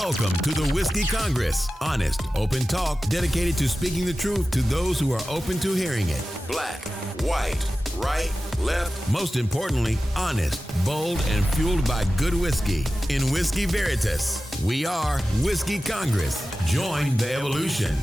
Welcome to the Whiskey Congress. Honest, open talk dedicated to speaking the truth to those who are open to hearing it. Black, white, right, left. Most importantly, honest, bold, and fueled by good whiskey. In Whiskey Veritas, we are Whiskey Congress. Join the evolution.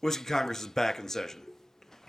Whiskey Congress is back in session.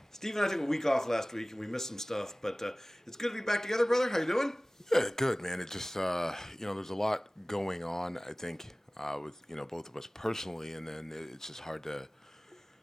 Steve and I took a week off last week and we missed some stuff, but uh, it's good to be back together, brother. How you doing? Yeah, good man. It just uh, you know, there's a lot going on. I think uh, with you know both of us personally, and then it's just hard to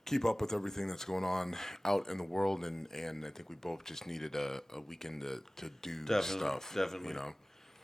keep up with everything that's going on out in the world. And, and I think we both just needed a, a weekend to, to do Definitely, stuff. definitely. You know.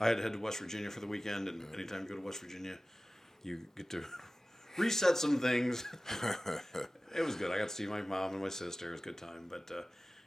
I had to head to West Virginia for the weekend, and anytime you go to West Virginia, you get to reset some things. it was good. I got to see my mom and my sister. It was a good time. But uh,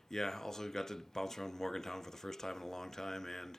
yeah, also got to bounce around Morgantown for the first time in a long time, and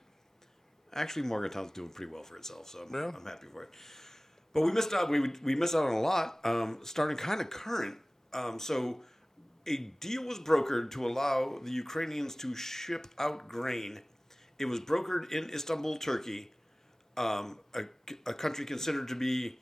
actually Morgantown's doing pretty well for itself, so I'm, Yeah. I'm happy for it. But we missed out. We we missed out on a lot. Um, starting kind of current. Um, so a deal was brokered to allow the Ukrainians to ship out grain. It was brokered in Istanbul, Turkey, um, a, a country considered to be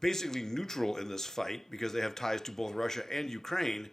basically neutral in this fight because they have ties to both Russia and Ukraine.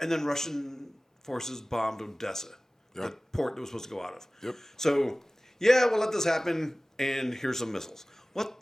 And then Russian forces bombed Odessa, the port that was supposed to go out of. Yep. So, yeah, we'll let this happen, and here's some missiles. What?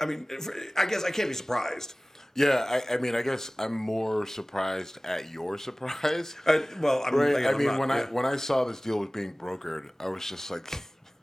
I mean, I guess I can't be surprised. Yeah, I, I mean, I guess I'm more surprised at your surprise. Uh, well, I'm, Right. again, I mean, not- when I when I saw this deal was being brokered, I was just like,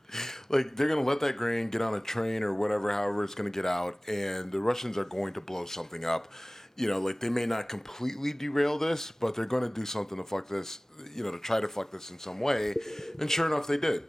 like they're gonna let that grain get on a train or whatever, however it's gonna get out, and the Russians are going to blow something up. You know, like they may not completely derail this, but they're going to do something to fuck this. You know, to try to fuck this in some way. And sure enough, they did.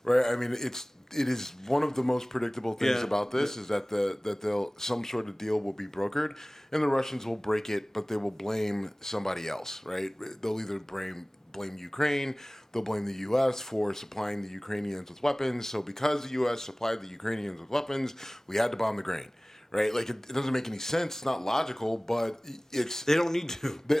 Right. I mean, it's it is one of the most predictable things Yeah. about this is that the that they'll some sort of deal will be brokered, and the Russians will break it, but they will blame somebody else. Right. They'll either blame blame Ukraine. They'll blame the U.S. for supplying the Ukrainians with weapons. So because the U.S. supplied the Ukrainians with weapons, we had to bomb the grain. Right? Like it, it doesn't make any sense. It's not logical, but it's they don't need to. they,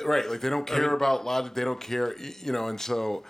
right. Like they don't care mean- about logic. They don't care. You know, and so.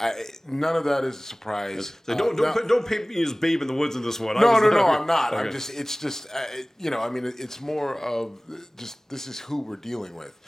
I, none of that is a surprise. So Uh, don't don't now- put- don't paint me as babe in the woods in this one. No, no, no, I'm not. I'm just, it's just, uh, you know, I mean, it's more of just this is who we're dealing with.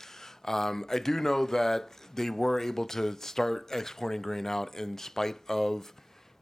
Um, I do know that they were able to start exporting grain out in spite of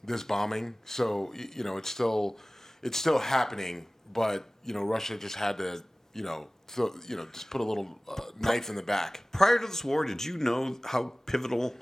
this bombing. So, you know, it's still, it's still happening, but, you know, Russia just had to, you know, throw, you know, just put a little uh, knife in the back. Prior to this war, did you know how pivotal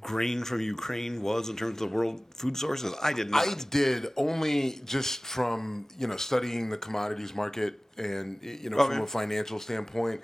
grain from Ukraine was in terms of the world food sources? I did not. I did only just from you know studying the commodities market and you know Okay. from a financial standpoint.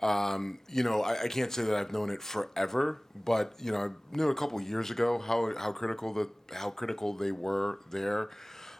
Um, you know, I, I can't say that I've known it forever, but you know, I knew a couple years ago how how critical the how critical they were there,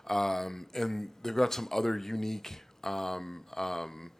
um, and they've got some other unique um, um,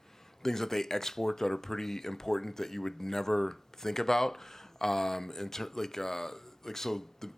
things that they export that are pretty important that you would never think about. Um, in ter- like uh, like so the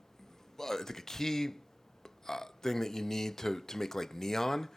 uh, I think a key uh, thing that you need to, to make like neon,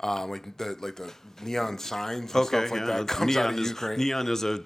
um, like the like the neon signs and okay, stuff like yeah, that comes neon out of is, Ukraine. Neon is a,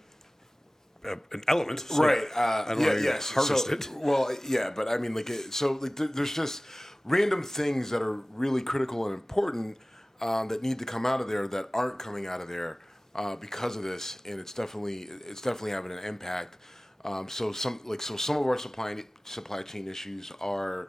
a an element, so right. Uh, I don't yeah. know harvest so, it. Well, yeah, but I mean, like, it, so like, there, there's just random things that are really critical and important um, that need to come out of there that aren't coming out of there uh, because of this, and it's definitely it's definitely having an impact. Um, so some like so some of our supply supply chain issues are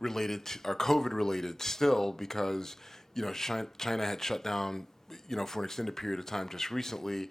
related to are COVID related still because you know China, China had shut down you know for an extended period of time just recently.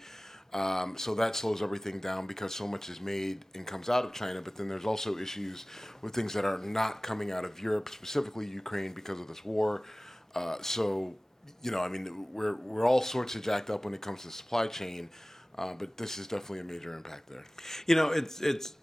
Um, so that slows everything down because so much is made and comes out of China. But then there's also issues with things that are not coming out of Europe, specifically Ukraine, because of this war. Uh, so, you know, I mean, we're we're all sorts of jacked up when it comes to supply chain, uh, but this is definitely a major impact there. You know, it's it's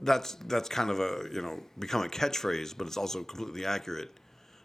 that's that's kind of a you know become a catchphrase, but it's also completely accurate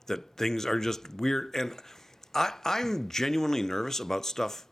that things are just weird. And I I'm genuinely nervous about stuff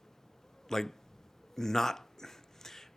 like not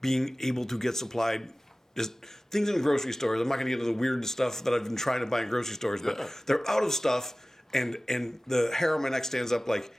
being able to get supplied. Just things in grocery stores. I'm not going to get into the weird stuff that I've been trying to buy in grocery stores, but they're out of stuff, and and the hair on my neck stands up. Like,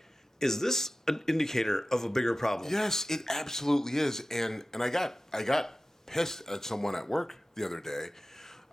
is this an indicator of a bigger problem? Yes, it absolutely is, and and I got I got pissed at someone at work the other day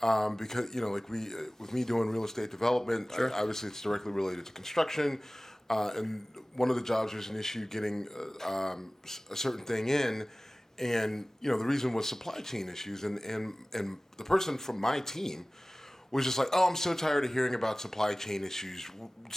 Um, because you know, like we, uh, with me doing real estate development, I- obviously it's directly related to construction. Uh, and one of the jobs was an issue getting uh, um, a certain thing in, and you know the reason was supply chain issues, and and and the person from my team was just like, "Oh, I'm so tired of hearing about supply chain issues.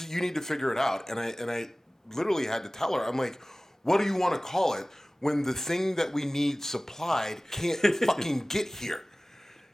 You need to figure it out." And I and I literally had to tell her, "I'm like, what do you want to call it when the thing that we need supplied can't fucking get here?"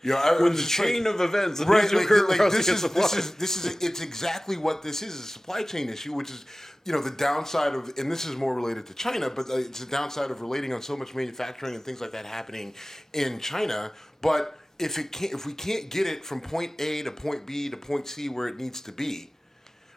You know, I When the chain like- of events right, like, like this is this is this is it's exactly what this is a supply chain issue, which is you know the downside of and this is more related to China, but uh, it's the downside of relating on so much manufacturing and things like that happening in China. But if it can't, if we can't get it from point A to point B to point C where it needs to be,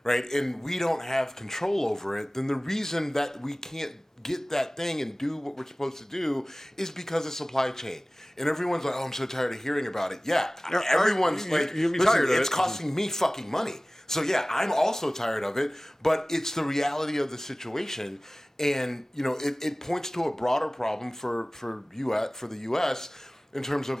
right, and we don't have control over it, then the reason that we can't get that thing and do what we're supposed to do is because of supply chain. And everyone's like, "Oh, I'm so tired of hearing about it." Yeah, everyone's you- like, be "Listen, it's it." costing me fucking money." So yeah, I'm also tired of it, but it's the reality of the situation, and you know, it, it points to a broader problem for for U.S. for the U.S. in terms of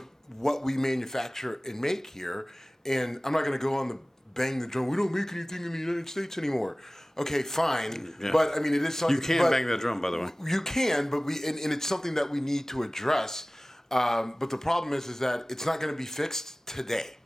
what we manufacture and make here. And I'm not going to go on the bang the drum. We don't make anything in the United States anymore. Okay, fine, Yeah. but I mean, it is something you can bang that drum, by the way. you can, but we and, and it's something that we need to address. Um, but the problem is, is that it's not going to be fixed today,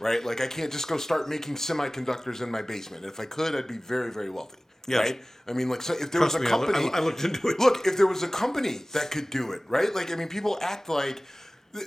right? Like I can't just go start making semiconductors in my basement. If I could, I'd be very, very wealthy. Yes. Right? I mean, like, so if there Trust was a me, company, I looked into it. Look, if there was a company that could do it, right? Like, I mean, people act like,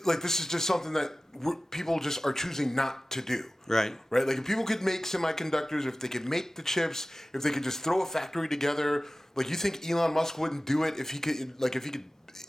like this is just something that people just are choosing not to do. Right. Right. Like, if people could make semiconductors, if they could make the chips, if they could just throw a factory together, like, you think Elon Musk wouldn't do it if he could? Like, if he could,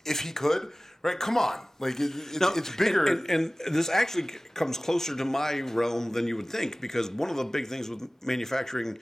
if he could, right? Come on, like, it, it's, No, it's bigger. And, and, and this actually comes closer to my realm than you would think because one of the big things with manufacturing.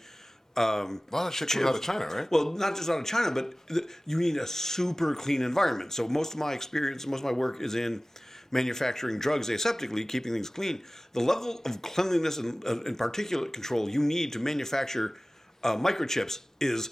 Um, a lot of shit comes out of China, right? Well, not just out of China, but th- you need a super clean environment. So most of my experience, most of my work is in manufacturing drugs aseptically, keeping things clean. The level of cleanliness and, uh, and particulate control you need to manufacture uh, microchips is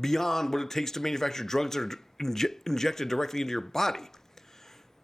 beyond what it takes to manufacture drugs that are inje- injected directly into your body.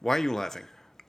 Why are you laughing?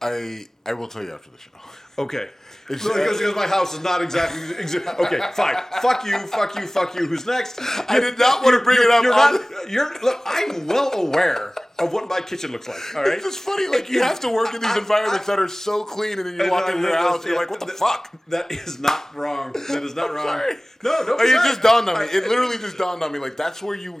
I I will tell you after the show. Okay. It's- Well, because, because my house is not exactly. Exa- okay, fine. fuck you, fuck you, fuck you. Who's next? I did not want to bring it up. You're on- not. You're. Look, I'm well aware of what my kitchen looks like. All right. It's just funny, like you have to work in these environments that are so clean, and then you And walk I into your house, and you're like, "What the th- fuck?" That is not wrong. That is not wrong. Sorry. No. Oh, be it sorry. just dawned on me. It literally just dawned on me. Like that's where you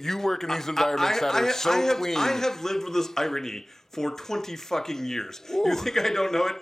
you work in these environments that are so I have, clean. I have lived with this irony for 20 fucking years. You think I don't know it?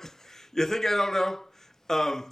You think I don't know? Um,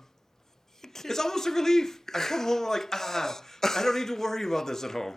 it's almost a relief. I come home like, ah, I don't need to worry about this at home.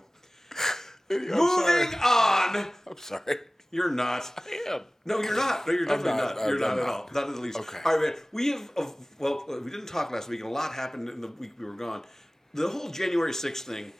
Moving sorry. on. I'm sorry. You're not. I am. No, you're not. No, you're definitely not. not. You're I'm not, at all. Not in the least. Okay. All right, man. We have, uh, well, we didn't talk last week, and a lot happened in the week we were gone. The whole January 6th thing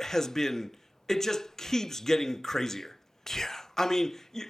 has been, it just keeps getting crazier. Yeah. I mean, you,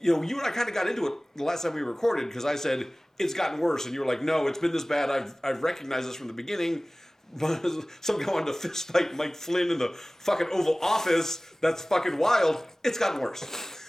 you know, you and I kind of got into it the last time we recorded because I said it's gotten worse, and you were like, "No, it's been this bad. I've I've recognized this from the beginning." But some guy wanted to fist fight Mike Flynn in the fucking Oval Office. That's fucking wild. It's gotten worse.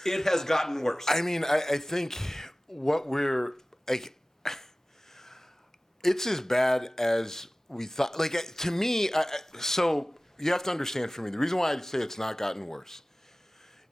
It has gotten worse. I mean, I, I think what we're like, it's as bad as we thought. Like to me, I, so you have to understand for me the reason why I say it's not gotten worse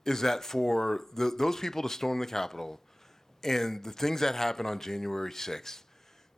is that for the, those people to storm the Capitol and the things that happened on January sixth.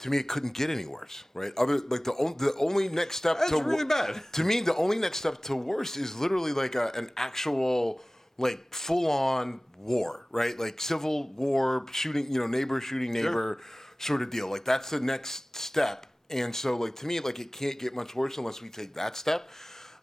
To me, it couldn't get any worse, right? Other like the only the only next step That's to really bad. To me, the only next step to worse is literally like a, an actual like full on war, right? Like civil war, shooting, you know, neighbor shooting neighbor sort of deal. Like that's the next step. And so like to me, like it can't get much worse unless we take that step.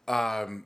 Um,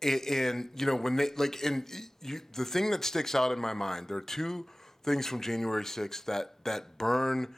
and, and you know when they like and you, the thing that sticks out in my mind, there are two things from January 6th that that burn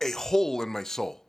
a hole in my soul.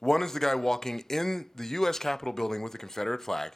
One is the guy walking in the U.S. Capitol building with the Confederate flag,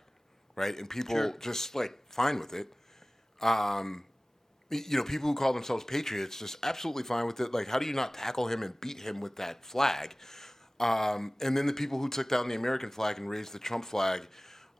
right? And people Sure. just like fine with it. Um, you know, people who call themselves patriots just absolutely fine with it. Like, how do you not tackle him and beat him with that flag? Um, and then the people who took down the American flag and raised the Trump flag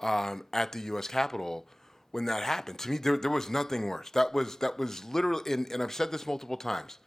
um, at the U.S. Capitol when that happened. To me, there, there was nothing worse. That was that was literally, and, and I've said this multiple times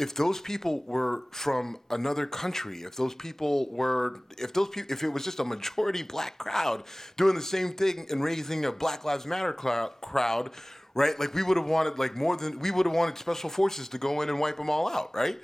if those people were from another country, if those people were, if those people, if it was just a majority black crowd doing the same thing and raising a Black Lives Matter crowd, crowd right? Like we would have wanted like more than we would have wanted special forces to go in and wipe them all out, right?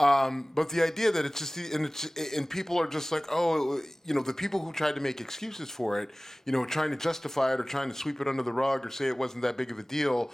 Um, but the idea that it's just and it's and people are just like, oh, you know, the people who tried to make excuses for it, you know, trying to justify it or trying to sweep it under the rug or say it wasn't that big of a deal.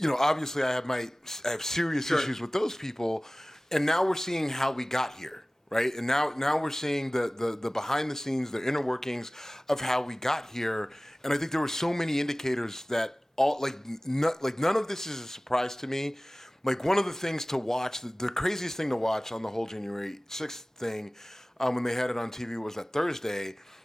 You know, obviously, I have my I have serious Sure. issues with those people, and now we're seeing how we got here, right? And now now we're seeing the the the behind the scenes, the inner workings of how we got here. And I think there were so many indicators that all like n- like none of this is a surprise to me. Like one of the things to watch, the, the craziest thing to watch on the whole January sixth thing, um, when they had it on TV was that Thursday.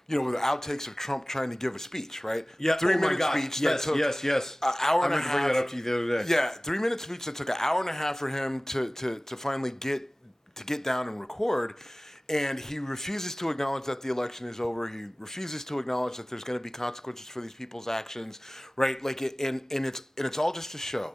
You know, with the outtakes of Trump trying to give a speech, right? Yeah. Oh three oh minute speech. Yes. that took yes. Yes. An hour I and a meant to bring that up to you the other day. Yeah, three minute speech that took an hour and a half for him to to to finally get to get down and record. And he refuses to acknowledge that the election is over. He refuses to acknowledge that there's going to be consequences for these people's actions, right? Like, it, and and it's and it's all just a show,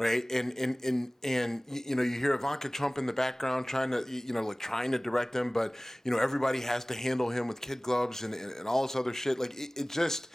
right? And and and and you know, you hear Ivanka Trump in the background trying to, you know, like trying to direct him, but you know, everybody has to handle him with kid gloves and and, and all this other shit. Like, it, it just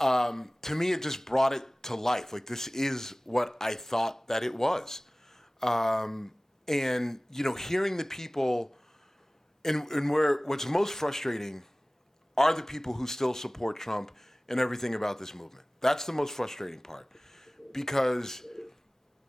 um, to me, it just brought it to life. Like this is what I thought that it was, um, and you know, hearing the people, and and where what's most frustrating are the people who still support Trump and everything about this movement. That's the most frustrating part, because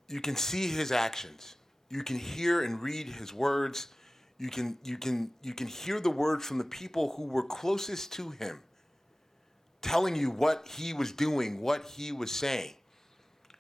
you can see his actions, you can hear and read his words, you can you can you can hear the word from the people who were closest to him telling you what he was doing, what he was saying,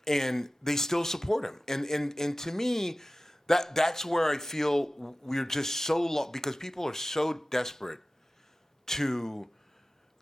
and they still support him. And and and to me, that that's where I feel we're just so lo- because people are so desperate to.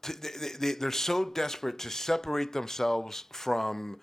to they, they, they're so desperate to separate themselves from,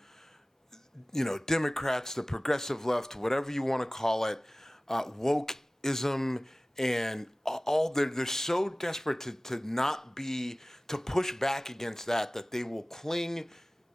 you know, Democrats, the progressive left, whatever you want to call it, uh, wokeism, and all. They're they're so desperate to to not be to push back against that that they will cling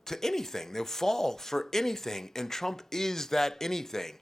to anything. They'll fall for anything, and Trump is that anything.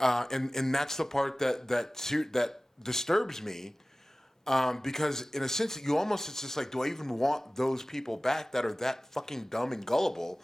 Uh, and and that's the part that that that disturbs me um, because in a sense you almost it's just like do I even want those people back that are that fucking dumb and gullible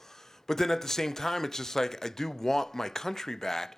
but then at the same time it's just like I do want my country back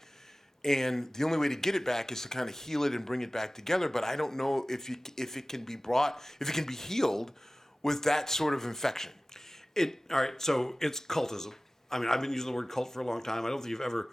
and the only way to get it back is to kind of heal it and bring it back together but I don't know if you if it can be brought if it can be healed with that sort of infection It all right. So it's cultism. I mean, I've been using the word cult for a long time. I don't think you've ever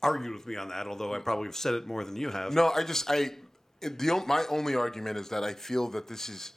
argued with me on that, although I probably have said it more than you have. No, I just I the my only argument is that I feel that this is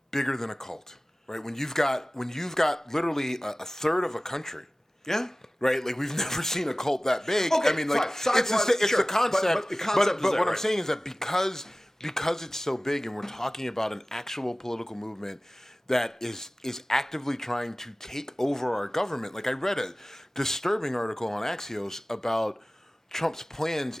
bigger than a cult, right? When you've got when you've got literally a, a third of a country, Yeah. right? Like we've never seen a cult that big. Okay, I mean, like it's the, Size-wise, it's sure. the concept. but the concept is but there, what I'm saying is that because because it's so big, and we're talking about an actual political movement that is is actively trying to take over our government. Like I read a disturbing article on Axios about Trump's plans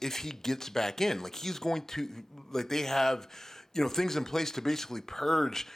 if he gets back in. Like he's going to like they have you know things in place to basically purge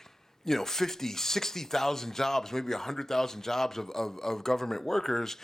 you know 50 60,000 jobs maybe 100,000 jobs of, of, of government workers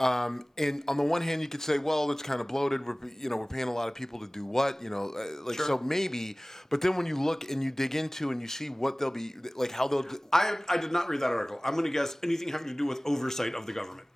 um, and on the one hand you could say well it's kind of bloated we're you know we're paying a lot of people to do what you know uh, like Sure. so maybe but then when you look and you dig into and you see what they'll be like how they'll do, I I did not read that article. I'm going to guess anything having to do with oversight of the government.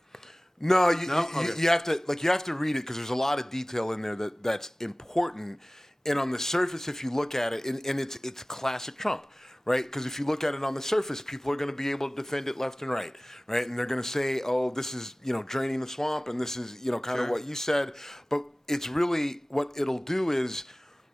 No, you, No? you, Okay. you have to like you have to read it because there's a lot of detail in there that that's important. And on the surface, if you look at it, and, and it's it's classic Trump, right? Because if you look at it on the surface, people are going to be able to defend it left and right, right? And they're going to say, "Oh, this is you know draining the swamp," and this is you know kind of Sure. what you said. But it's really what it'll do is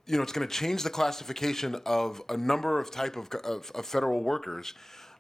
you know, it's going to change the classification of a number of type of, of, of federal workers,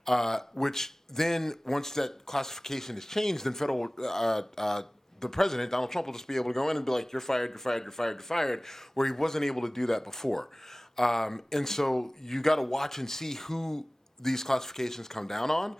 uh, which then once that classification is changed, then federal uh, uh, the president Donald Trump will just be able to go in and be like, "You're fired, you're fired, you're fired, you're fired," where he wasn't able to do that before. Um, and so you got to watch and see who these classifications come down on.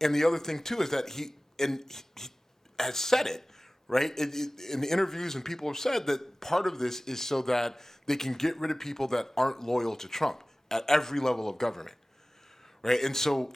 And the other thing too is that he and he, he has said it right? It, it, in the interviews, and people have said that part of this is so that they can get rid of people that aren't loyal to Trump at every level of government, right? And so,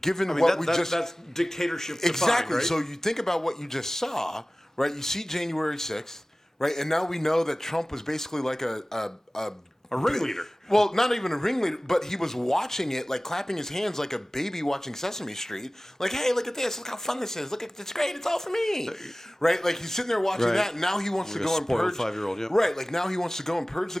given I mean, what that, we that- just that's dictatorship. defined, exactly, right? so you think about what you just saw, right? You see January sixth, right? And now we know that Trump was basically like a a, a A ringleader. Well, not even a ringleader, but he was watching it, like clapping his hands like a baby watching Sesame Street. Like, hey, look at this! Look how fun this is! Look at it's great! It's all for me, uh, right? Like he's sitting there watching Right. that. And now he wants Like to go and purge. five-year-old, yep. Right. Like now he wants to go and purge the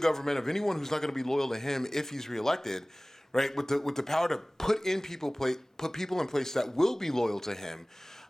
government of anyone who's not going to be loyal to him if he's reelected. Right. With the with the power to put in people play put people in place that will be loyal to him.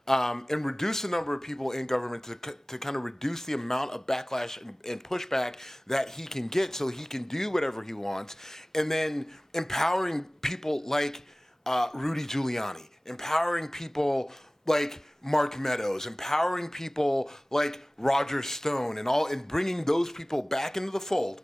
Um, and reduce the number of people in government to, to kind of reduce the amount of backlash and, and pushback that he can get so he can do whatever he wants. And then empowering people like uh, Rudy Giuliani, empowering people like Mark Meadows, empowering people like Roger Stone, and all, and bringing those people back into the fold,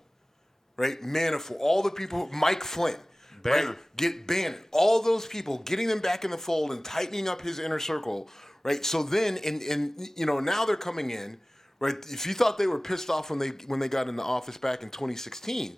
right? Manafort, all the people, Mike Flynn, Bannon. right? Get Bannon, all those people, getting them back in the fold and tightening up his inner circle, right? So then, and and you know, now they're coming in, right? If you thought they were pissed off when they when they got in the office back in 2016,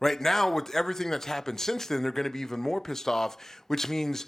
right now with everything that's happened since then, they're going to be even more pissed off, which means.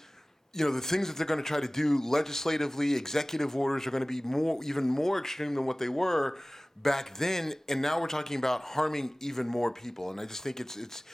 You know the things that they're going to try to do legislatively, executive orders are going to be more, even more extreme than what they were back then. And now we're talking about harming even more people. And I just think it's it's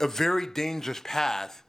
a very dangerous path,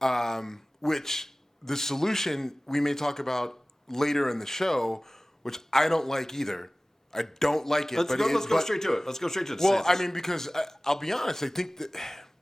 um, which the solution we may talk about later in the show, which I don't like either. I don't like it. Let's but go. it- let's go straight to it. Let's go straight to it. Well, I mean, because I, I'll be honest, I think that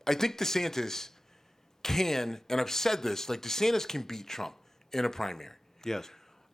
I think DeSantis can, and I've said this, like DeSantis can beat Trump in a primary yes.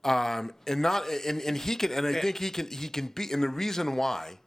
um, and not and, and he can and I think he can he can beat and the reason why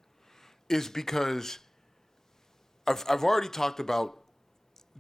is because I've I've already talked about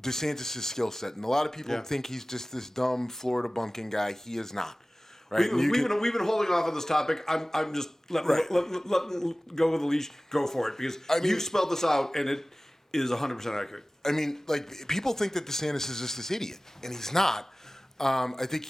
DeSantis' skill set and a lot of people Yeah. think he's just this dumb Florida bumpkin guy. He is not. Right? We, we've, can- been, we've been holding off on this topic. I'm, I'm just letting Right. let, let, let, go with the leash. Go for it because I mean- you spelled this out and it is 100 percent accurate. I mean, like people think that DeSantis is just this idiot, and he's not. Um, I think,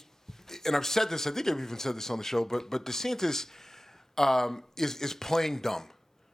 and I've said this. I think I've even said this on the show. But but DeSantis um, is is playing dumb,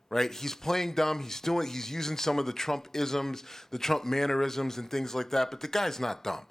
right? He's playing dumb. He's doing. He's using some of the Trump isms, the Trump mannerisms, and things like that. But the guy's not dumb,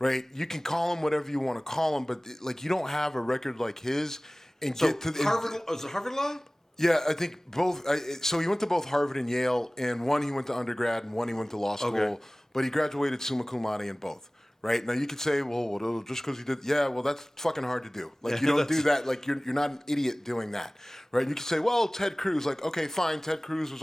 right? You can call him whatever you want to call him, but like you don't have a record like his and So get to the, Harvard oh, is it Harvard Law? yeah, I think both. I, so he went to both Harvard and Yale, and one he went to undergrad, and one he went to law school. Okay. But he graduated summa cum laude in both. Right now, you could say, well, well oh, just because he did, yeah, well, that's fucking hard to do. Like, you don't do that. Like, you're, you're not an idiot doing that, right? You could say, well, Ted Cruz, like, okay, fine, Ted Cruz was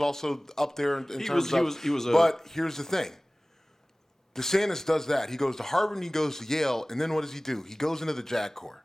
also up there in, in He terms was- he of. was- he was a- but here's the thing. DeSantis does that. He goes to Harvard and he goes to Yale, and then what does he do? He goes into the JAG Corps,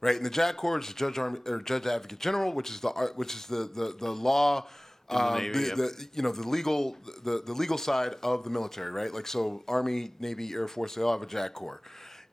right? And the JAG Corps is the Judge Army or Judge Advocate General, which is the which is the the the law, uh, Navy, the, yeah. the you know the legal the the legal side of the military, right? Like so, Army, Navy, Air Force, they all have a JAG Corps,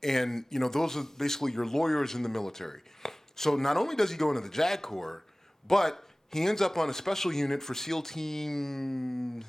and you know those are basically your lawyers in the military. So not only does he go into the JAG Corps, but he ends up on a special unit for SEAL Team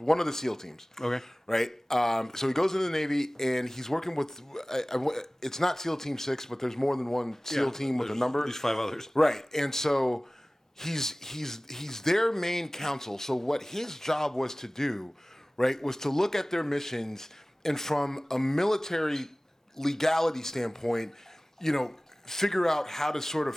one of the SEAL teams. Okay. Right. Um, so he goes into the Navy and he's working with. I, I, it's not SEAL Team Six, but there's more than one SEAL Yeah, team with a number. Least five others. Right. And so he's he's he's their main counsel. So what his job was to do, right, was to look at their missions and from a military legality standpoint, you know, figure out how to sort of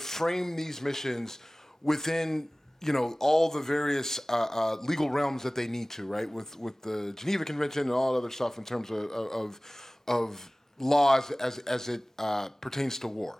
frame these missions within you know all the various uh, uh, legal realms that they need to, right? With with the Geneva Convention and all other stuff in terms of of, of laws as as it uh, pertains to war.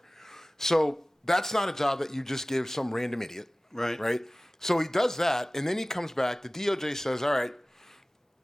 So that's not a job that you just give some random idiot, Right. Right. So he does that, and then he comes back. The DOJ says, "All right,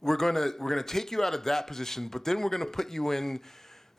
we're gonna we're gonna take you out of that position, but then we're gonna put you in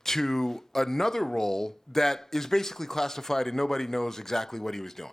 to another role that is basically classified, and nobody knows exactly what he was doing."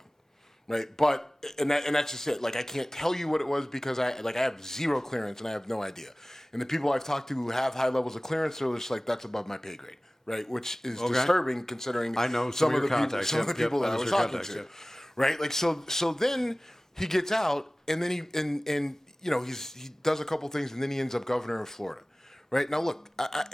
Right, but and that, and that's just it. Like I can't tell you what it was because I like I have zero clearance and I have no idea. And the people I've talked to who have high levels of clearance are just like that's above my pay grade, right? Which is Okay. disturbing considering I know some of the people, some of the people that I was talking to, right? Like so, so then he gets out, and then he and and you know he's he does a couple things, and then he ends up governor of Florida, right? Now look, I, I,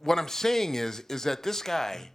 what I'm saying is is that this guy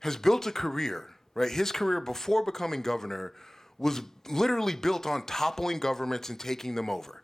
has built a career, right? His career before becoming governor was literally built on toppling governments and taking them over.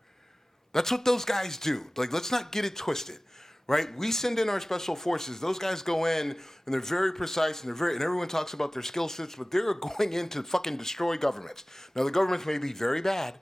That's what those guys do. Like, let's not get it twisted, right? We send in our special forces. Those guys go in and they're very precise and they're very and everyone talks about their skill sets, but they're going in to fucking destroy governments. Now the governments may be very bad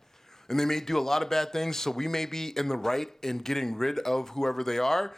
and they may do a lot of bad things, so we may be in the right in getting rid of whoever they are,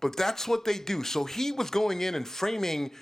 but that's what they do. So he was going in and framing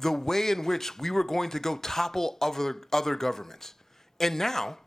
the way in which we were going to go topple other other governments. And now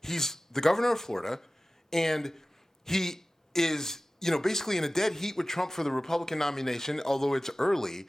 he's the governor of Florida and he is you know, basically in a dead heat with Trump for the Republican nomination, although it's early.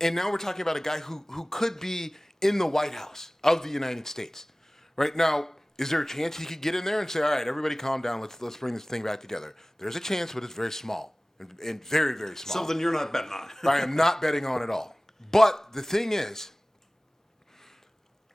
And now we're talking about a guy who who could be in the White House of the United States. Right now, is there a chance he could get in there and say, "All right, everybody, calm down. Let's let's bring this thing back together." There's a chance, but it's very small and, and very very small. Something you're not betting on. I am not betting on at all. But the thing is,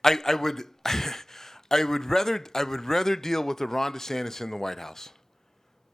I I would I would rather I would rather deal with the Ron DeSantis in the White House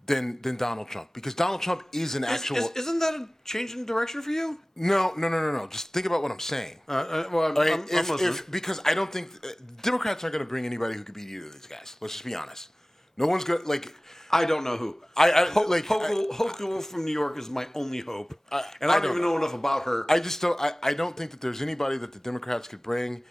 than than Donald Trump because Donald Trump is an actual. Is, not that a change in direction for you? No, no, no, no, no. Just think about what I'm saying. Uh, uh, well, I'm, right? I'm, if, I'm if, because I don't think uh, Democrats aren't going to bring anybody who could beat either of these guys. Let's just be honest. No one's going to like. I don't know who. I, I Hope, like Hochul, Hochul from New York is my only hope, I- and I, don't don't even know enough about her. I just don't. I, I don't think that there's anybody that the Democrats could bring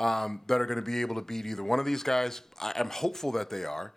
um, that are going to be able to beat either one of these guys. I, I'm hopeful that they are,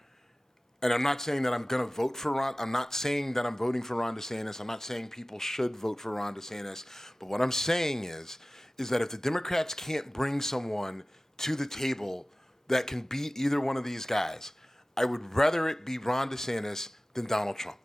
and I'm not saying that I'm going to vote for Ron. I'm not saying that I'm voting for Ron DeSantis. I'm not saying people should vote for Ron DeSantis. But what I'm saying is, is that if the Democrats can't bring someone to the table that can beat either one of these guys, I would rather it be Ron DeSantis than Donald Trump.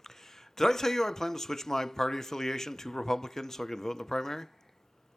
Did I tell you I plan to switch my party affiliation to Republican so I can vote in the primary?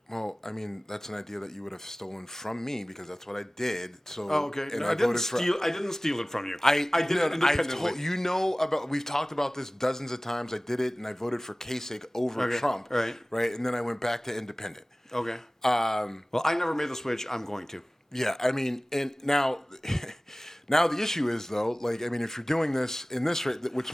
Well, I mean, that's an idea that you would have stolen from me because that's what I did. So, Oh, okay. and No, I, I, didn't voted for- steal. I didn't steal it from you. I I did no, it independently. told, you know about. We've talked about this dozens of times. I did it, and I voted for Kasich over Okay, Trump. right. Right, and then I went back to independent. okay. Um, well, I never made the switch. I'm going to. Yeah, I mean, and now, now the issue is though, like, I mean, if you're doing this in this rate, which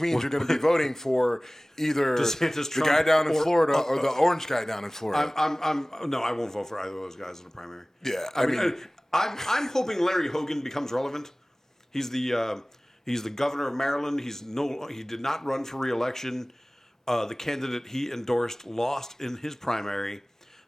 means you're going to be voting for either DeSantis, the guy down in or- Florida uh, or the orange guy down in Florida. I'm, I'm, I'm. No, I won't vote for either of those guys in the primary. Yeah, I, I mean, mean- I, I'm, I'm hoping Larry Hogan becomes relevant. He's the, uh, he's the governor of Maryland. He's no, he did not run for reelection. Uh, the candidate he endorsed lost in his primary.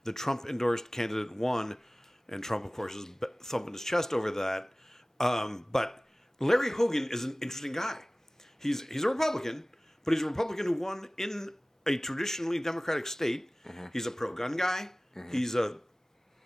The Trump endorsed candidate won, and Trump, of course, is thumping his chest over that. Um, but Larry Hogan is an interesting guy. He's he's a Republican, but he's a Republican who won in a traditionally Democratic state. He's a pro-gun guy. He's a,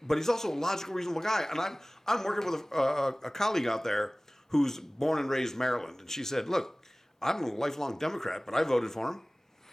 but he's also a logical, reasonable guy. And I'm I'm working with a, a, a colleague out there who's born and raised Maryland, and she said, "Look, I'm a lifelong Democrat, but I voted for him.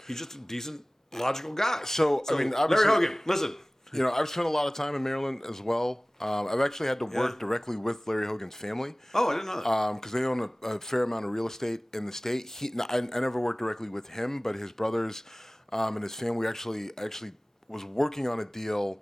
He's just a decent, logical guy." So, I mean, Larry Hogan, listen. You know, I've spent a lot of time in Maryland as well. Um, I've actually had to work Yeah. directly with Larry Hogan's family Oh, I didn't know that. because they own a, a fair amount of real estate in the state. He, I, I never worked directly with him, but his brothers um, and his family actually actually was working on a deal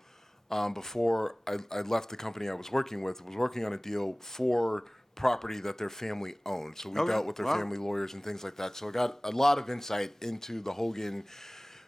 um, before I, I left the company I was working with. Was working on a deal for property that their family owned. So we Okay. dealt with their Wow. family lawyers and things like that. So I got a lot of insight into the Hogan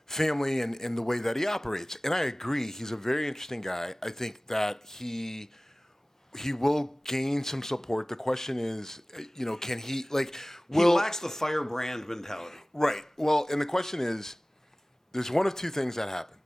family and, and the way that he operates. And I agree, he's a very interesting guy. I think that he he will gain some support. The question is, you know, can he like he lacks the firebrand mentality. right? Well, and the question is, there's one of two things that happen.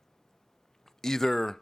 Either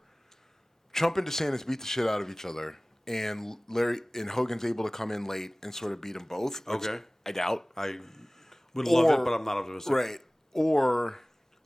Trump and DeSantis beat the shit out of each other, and Larry and Hogan's able to come in late and sort of beat them both. Okay. I doubt. I would love Or- it, but I'm not optimistic. Right. Or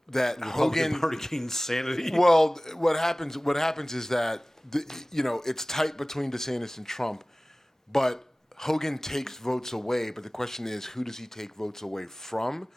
that Hogan already gained sanity. Well, what happens? What happens is that the, you know it's tight between DeSantis and Trump, but Hogan takes votes away. But the question is, who does he take votes away from?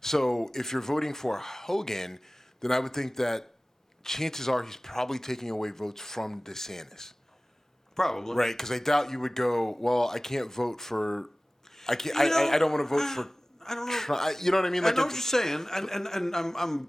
So if you're voting for Hogan, then I would think that chances are he's probably taking away votes from DeSantis, Probably. right? Because I doubt you would go, well, I can't vote for, I can't, You I, know, I, I don't want to vote for. Uh, I don't know. I- You know what I mean? I know what you're saying, and, and, and I'm, I'm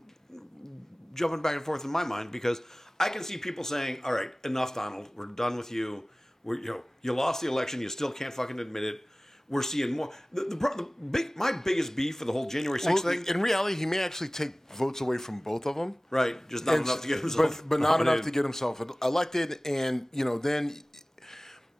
jumping back and forth in my mind because I can see people saying, "All right, enough, Donald. We're done with you. We're, you know, you lost the election. You still can't fucking admit it. We're seeing more." The, the, the big, my biggest beef for the whole January 6th Well, thing, in reality, he may actually take votes away from both of them. right? Just not And- enough to get himself, but, but not enough to get himself elected. And you know, then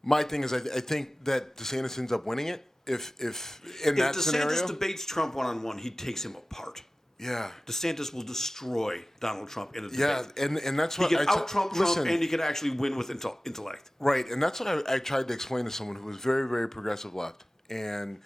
my thing is, I, I think that DeSantis ends up winning it if if in If that DeSantis scenario. debates Trump one on one, he takes him apart. Yeah. DeSantis will destroy Donald Trump in a debate. Yeah, and and that's He what can I out Trump Trump listen, and he can actually win with intel- intellect. Right, and that's what I, I tried to explain to someone who was very, very progressive left, and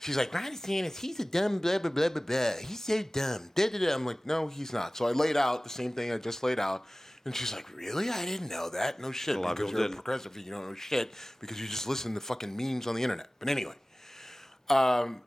she's like, "Ron DeSantis, he's a dumb blah blah blah blah blah. He's so dumb." Da, da, da. I'm like, "No, he's not." So I laid out the same thing I just laid out, and she's like, "Really? I didn't know that. No shit. A lot of because people you're didn't. a progressive, you don't know shit because you just listen to fucking memes on the internet." But anyway, um,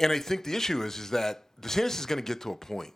and I think the issue is is that DeSantis is going to get to a point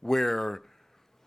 where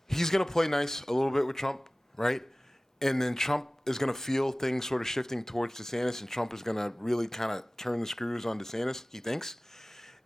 he's going to play nice a little bit with Trump, right? And then Trump is going to feel things sort of shifting towards DeSantis, and Trump is going to really kind of turn the screws on DeSantis, he thinks.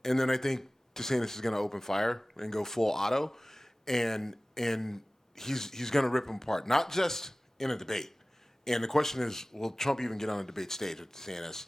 And then I think DeSantis is going to open fire and go full auto, and and he's he's going to rip him apart, not just in a debate. And the question is, will Trump even get on a debate stage with DeSantis?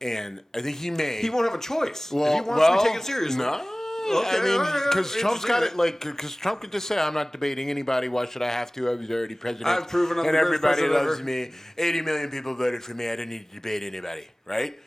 And I think he may. He won't have a choice. Well, if he wants well, to take it seriously. No. Okay, I mean, because Trump's got it like, because Trump could just say, "I'm not debating anybody. Why should I have to? I was already president. I've proven I'm and everybody loves ever." me. 80 million people voted for me. I didn't need to debate anybody, right?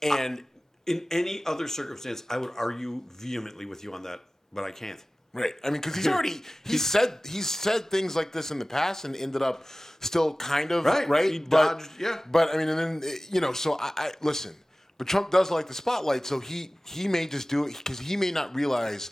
And In any other circumstance, I would argue vehemently with you on that, but I can't. right, I mean, because he's already he's said he's said things like this in the past and ended up still kind of Right. right. He but, dodged- yeah. But I mean, and then you know, so I, I listen. But Trump does like the spotlight, so he he may just do it because he may not realize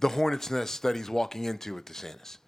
the hornet's nest that he's walking into with DeSantis.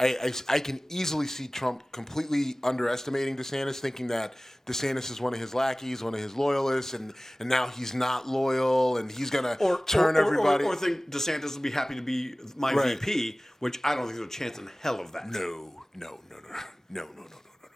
I, I, I can easily see Trump completely underestimating DeSantis, thinking that DeSantis is one of his lackeys, one of his loyalists, and, and now he's not loyal, and he's gonna turn or, or- everybody. Or, think DeSantis will be happy to be my Right. VP, which I don't think there's a chance in hell of that. no, no, no, no, no, no, no, no, no,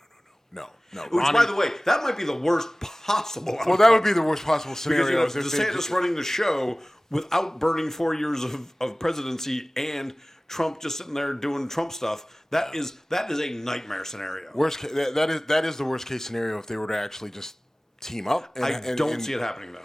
no, no, no. no. Which, Ronnie, by the way, that might be the worst possible. Well, that would be the worst possible scenario. Because you know, DeSantis just, running the show without burning four years of, of presidency and Trump just sitting there doing Trump stuff. That is that is a nightmare scenario. Worst ca- that, that is that is the worst case scenario if they were to actually just team up. And, I and, don't and, see it happening though.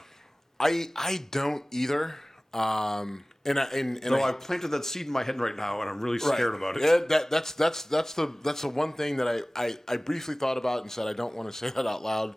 I I don't either. Um, and I, and, and Though I, I've planted that seed in my head right now, and I'm really scared about it. Yeah, that, that's that's that's the that's the one thing that I, I, I briefly thought about and said I don't want to say that out loud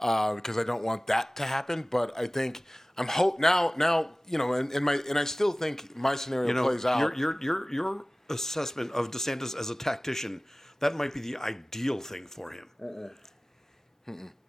uh, because I don't want that to happen. But I think I'm hope now now you know and, and my and I still think my scenario you know, plays out. your your your your assessment of DeSantis as a tactician that might be the ideal thing for him.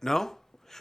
No,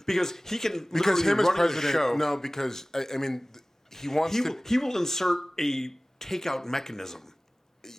because he can because him as president, show, no, because I, I mean th- he wants he to. will, he will insert a takeout mechanism.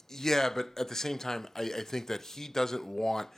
Yeah, but at the same time, I, I think that he doesn't want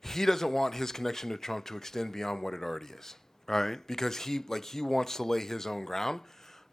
he doesn't want his connection to Trump to extend beyond what it already is. All right. because he like he wants to lay his own ground.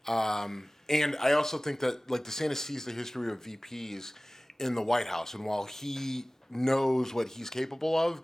Um, and I also think that like DeSantis sees the history of VPs in the White House, and while he knows what he's capable of,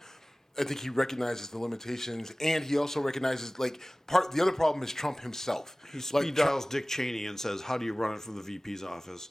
I think he recognizes the limitations, and he also recognizes like part. The other problem is Trump himself. He speed like Trump- dials Dick Cheney and says, "How do you run it from the VP's office?"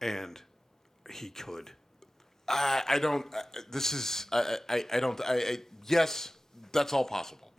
And he could. I, I don't. I, this is. I. I, I don't. I, I. Yes, that's all possible,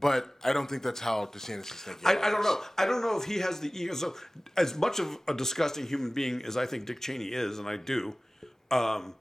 but I don't think that's how DeSantis is thinking. I, I don't know. I don't know if he has the ego. So, as much of a disgusting human being as I think Dick Cheney is, and I do, um,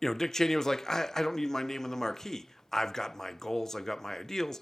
you know, Dick Cheney was like, I, I don't need my name in the marquee. I've got my goals. I've got my ideals.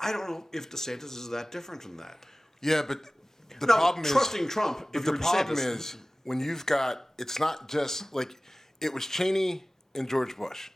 I don't know if DeSantis is that different from that. Yeah, but the Now, problem is trusting Trump. If the problem DeSantis, is when you've got it's not just like it was Cheney and George Bush,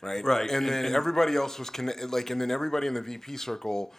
right? Right, And, and- then and- everybody else was connected, like, and then everybody in the VP circle,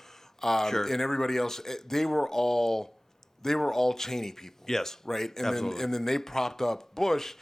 um, Sure. and everybody else, eh, they were all they were all Cheney people. Yes, right. And absolutely. then and then they propped up Bush,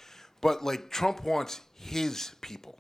but like Trump wants his people.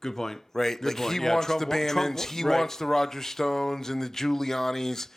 good point. Right, Good like point. he Yeah, wants Trump the wa- Trump Bannons, he right. wants the Roger Stones and the Giulianis.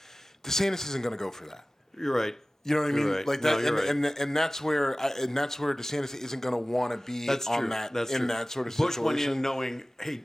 DeSantis isn't going to go for that. You're right. You know what I mean? right. Like that, you're and, right. and and that's where I, and that's where DeSantis isn't going to want to be That's on true. that That's in true. that sort of Bush situation. went in knowing, hey,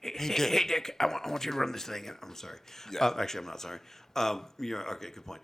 hey, hey, Dick. hey, Dick, I want, I want you to run this thing. And I'm sorry. Yeah. Uh, actually, I'm not sorry. Um, yeah, okay, good point.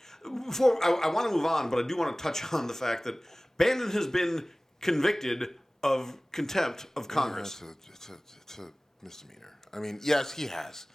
Before I, I want to move on, but I do want to touch on the fact that Bannon has been convicted of contempt of Congress. It's a, it's, a, it's a misdemeanor. I mean, yes, he has.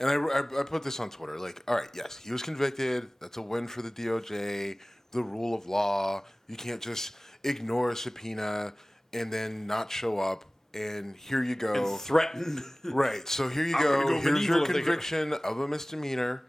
And I, I, I put this on Twitter. Like, all right, yes, he was convicted. That's a win for the DOJ, the rule of law. You can't just ignore a subpoena and then not show up. And here you go. Threatened. Right. So here you go. go Here's your conviction of a misdemeanor.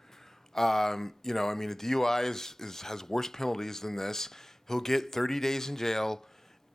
Um, you know, I mean, a DUI is, is has worse penalties than this. He'll get 30 days in jail,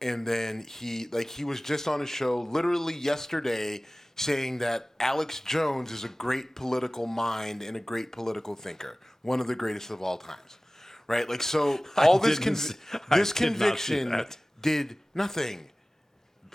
and then he like he was just on a show literally yesterday saying that Alex Jones is a great political mind and a great political thinker, one of the greatest of all times. Right? Like so all this conv- I this not conviction did nothing.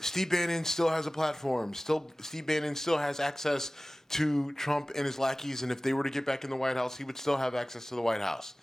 Steve Bannon still has a platform. Still, Steve Bannon still has access to Trump and his lackeys. And if they were to get back in the White House, he would still have access to the White House.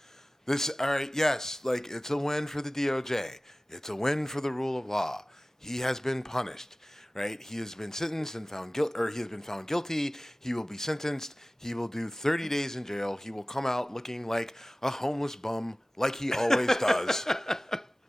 This, all right, yes, like it's a win for the DOJ. It's a win for the rule of law. He has been punished, right? He has been sentenced and found guilt, or he has been found guilty. He will be sentenced. He will do 30 days in jail. He will come out looking like a homeless bum, like he always does.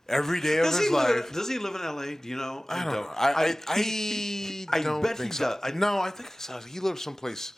Every day of his life. live, does he live in L.A.? Do you know? I don't know. I I, I, he- I don't bet think he so. does. I, no, I think so. he lives someplace.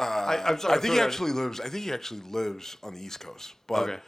I, I'm sorry. I think he actually lives. I think he actually lives on the East Coast. But Okay.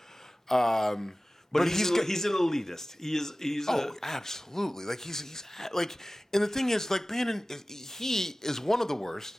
um, But, but he's, he's an, he's an elitist. He is. He's. oh, a, absolutely. Like he's he's like, and the thing is, like Bannon, is, he is one of the worst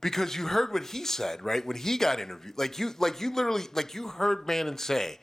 because you heard what he said right when he got interviewed. Like you, like you literally, like you heard Bannon say.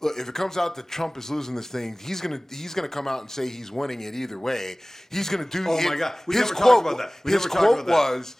Look, if it comes out that Trump is losing this thing, he's gonna he's gonna come out and say he's winning it either way. He's gonna do. Oh it- my God. We his never talked quote, about that. We his never talked quote about that. was,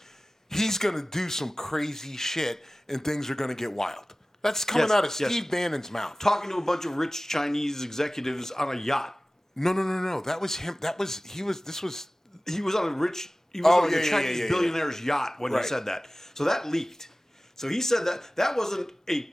"He's gonna do some crazy shit, and things are gonna get wild." That's coming Yes, out of yes. Steve Bannon's mouth. talking to a bunch of rich Chinese executives on a yacht. No, no, no, no. That was him. That was he was. This was He was on a rich. He was Oh, on yeah, a yeah, Chinese yeah, yeah, billionaire's yacht when Right. he said that. So that leaked. So he said that that wasn't a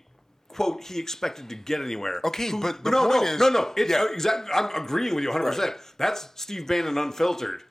quote he expected to get anywhere. Okay, but the no, point no, is- no, no. It, yeah. exactly. I'm agreeing with you 100. percent That's Steve Bannon unfiltered,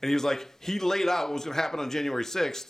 and he was like he laid out what was going to happen on January 6th.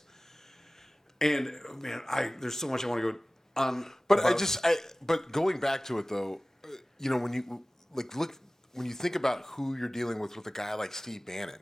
And oh, man, I there's so much I want to go on. But I just, I, but going back to it though, uh, you know, when you like look, when you think about who you're dealing with with a guy like Steve Bannon,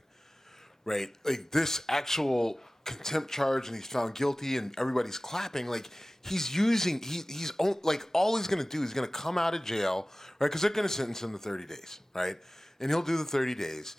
right? Like this actual contempt charge, and he's found guilty, and everybody's clapping. Like he's using, he, he's on- like all he's gonna do is gonna come out of jail, right? Because they're gonna sentence him to 30 days, right? And he'll do the 30 days.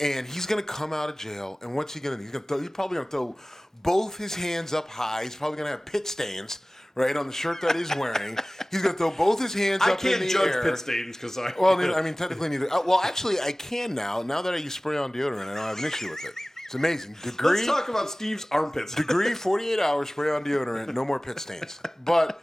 And he's gonna come out of jail, and what's he gonna do? He's gonna throw, he's probably gonna throw both his hands up high. He's probably gonna have pit stains, right, on the shirt that he's wearing. he's gonna throw both his hands I up in the air. I can't judge pit stains because I Well, I mean, technically neither. Uh, well, actually, I can now. Now that I use spray-on deodorant, I don't have an issue with it. It's amazing. Degree, Let's talk about Steve's armpits. degree, forty-eight hours spray-on deodorant, no more pit stains. But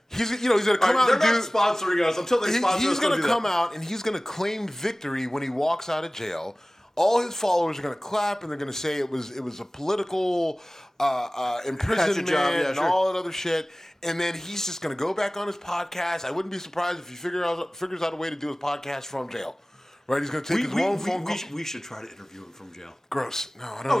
he's, you know, he's gonna come right, out they're and do. not sponsoring us until they He- sponsor he's us. going don't to come that. out and he's going to claim victory when he walks out of jail. All his followers are going to clap and they're going to say it was it was a political uh, uh, imprisonment job, yeah, and sure. all that other shit. And then he's just going to go back on his podcast. I wouldn't be surprised if he figure out figures out a way to do his podcast from jail. Right? He's going to take We, his we, own we, phone we, sh- we should try to interview him from jail. Gross. No, I don't. Oh,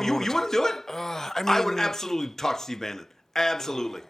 you, you wouldn't do it? Uh, I mean, I would absolutely talk to Steve Bannon. Absolutely.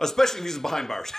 Especially if he's behind bars.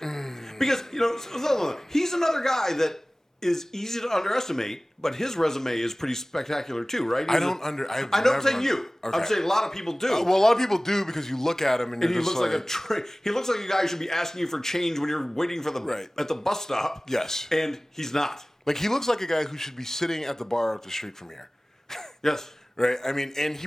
because, you know, he's another guy that is easy to underestimate, but his resume is pretty spectacular too, right? I He's a- don't under. I've I don't never say you. under- I'm saying a lot of people do. Uh, well, a lot of people do because you look at him and, and you're he just looks like, a tra- he looks like a guy who should be asking you for change when you're waiting for the Right. at the bus stop. Yes. and he's not. like he looks like a guy who should be sitting at the bar up the street from here. Yes, Right. I mean, and he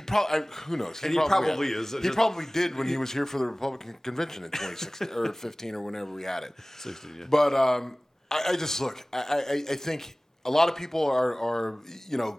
probably who knows. And he probably is. He Just- probably did when he was here for the Republican convention in 2016 or 15 or whenever we had it. 16, yeah. But um, I, I just look. I, I, I think a lot of people are, are you know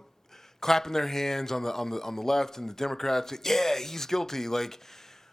clapping their hands on the on the on the left and the Democrats. Yeah, he's guilty. Like,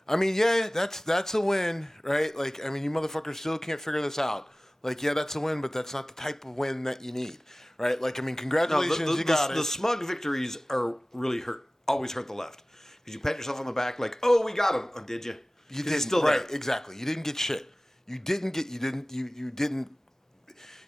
I mean, yeah, that's that's a win, right? Like, I mean, you motherfuckers still can't figure this out. Like, yeah, that's a win, but that's not the type of win that you need, right? Like, I mean, No, congratulations, the, the, you got the, it. the smug victories are really hurt. Always hurt the left because you pat yourself on the back like, "Oh, we got him." Oh, did you? You didn't still right, there. exactly. You didn't get shit. You didn't get. You didn't. You you didn't.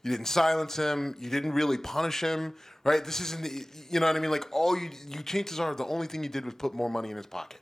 You didn't silence him. You didn't really punish him. Right. This isn't. The, you know what I mean? Like all you. You chances are the only thing you did was put more money in his pocket.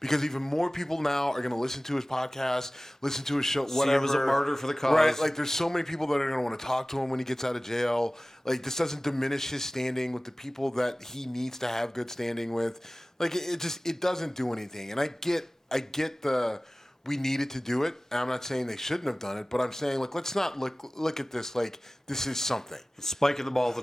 Because even more people now are going to listen to his podcast, listen to his show, whatever. him was a martyr for the cause. Right? Like, there's so many people that are going to want to talk to him when he gets out of jail. Like, this doesn't diminish his standing with the people that he needs to have good standing with. Like, it, it just it doesn't do anything. And I get I get the we needed to do it. And I'm not saying they shouldn't have done it, but I'm saying like let's not look look at this like this is something. Spiking the ball at the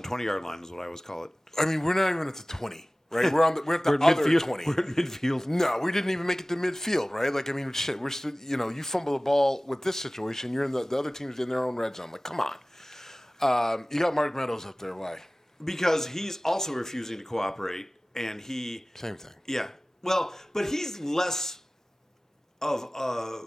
twenty yard line is what I always call it. I mean, we're not even at the 20. right? We're on the we're at the We're other midfield. twenty. We're at midfield. No, we didn't even make it to midfield, right? Like, I mean, shit, we're still, you know, you fumble the ball with this situation, you're in the, the other team's in their own red zone. Like, come on. Um, you got Mark Meadows up there. Why? Because he's also refusing to cooperate, and he Same thing. Yeah. Well, but he's less of a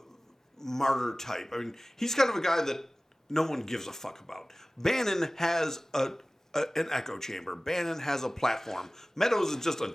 martyr type. I mean, he's kind of a guy that no one gives a fuck about. Bannon has a, a an echo chamber. Bannon has a platform. Meadows is just a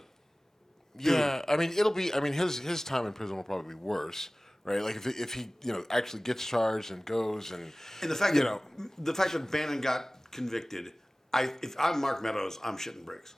Yeah, I mean, it'll be. I mean, his his time in prison will probably be worse, right? Like if if he you know actually gets charged and goes and and the fact you that know the fact that Bannon got convicted. I if I'm Mark Meadows, I'm shitting bricks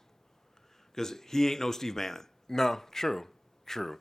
because he ain't no Steve Bannon. no, true, true.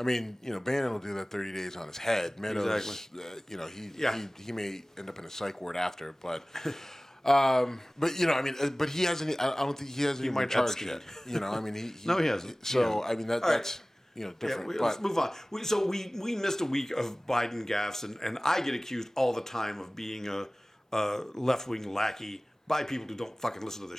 I mean, you know, Bannon will do that thirty days on his head. Meadows, Exactly. uh, you know, he, Yeah. he he may end up in a psych ward after, but. Um, but you know, I mean, uh, but he hasn't. I don't think he hasn't might been charged yet. You know, I mean, he, he No, he hasn't. So I mean, that All right. that's you know Yeah, different. we, but let's move on. We, so we we missed a week of Biden gaffes, and, and I get accused all the time of being a, a left wing lackey by people who don't fucking listen to the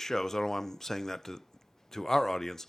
shows. I don't know why I'm saying that to to our audience,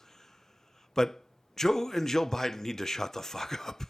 but Joe and Jill Biden need to shut the fuck up.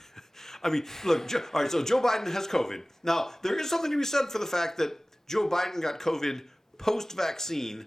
I mean, look, Joe, all right. So Joe Biden has COVID. Now there is something to be said for the fact that Joe Biden got COVID post vaccine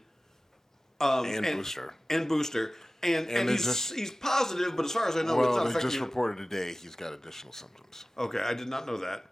um, and, booster. and booster. And, and, they he's, just- he's positive, but as far as I know, it's Well, not they affecting just reported today he's got additional symptoms. Okay, I did not know that.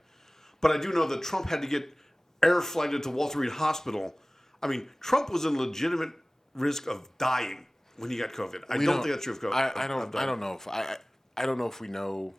But I do know that Trump had to get air flighted to Walter Reed Hospital. I mean, Trump was in legitimate risk of dying when he got COVID. I We don't, think that's true of COVID. I, I don't. I don't know if I. I don't know if we know.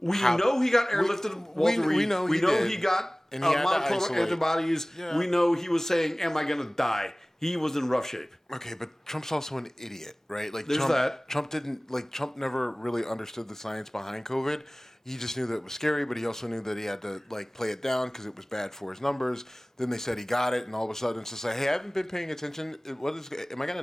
We how- know he got airlifted we- Reed. we know he did. he got And uh, he had to monoclonal antibodies. Yeah. We know he was saying, "Am I going to die?" He was in rough shape. Okay, but Trump's also an idiot, right? Like There's Trump, that. Trump didn't like Trump never really understood the science behind COVID. He just knew that it was scary, but he also knew that he had to like play it down because it was bad for his numbers. Then they said he got it, and all of a sudden it's just like, hey, I haven't been paying attention. What is? Am I gonna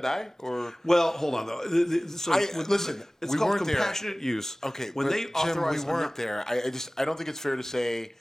die or? Well, hold on though. The- the- So I- with- listen, it's we called weren't there. compassionate use. Okay, when they Jim, we weren't there. I, I just I don't think it's fair to say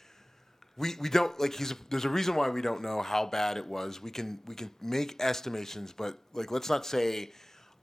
we we don't like he's there's a reason why we don't know how bad it was. We can we can make estimations, but like let's not say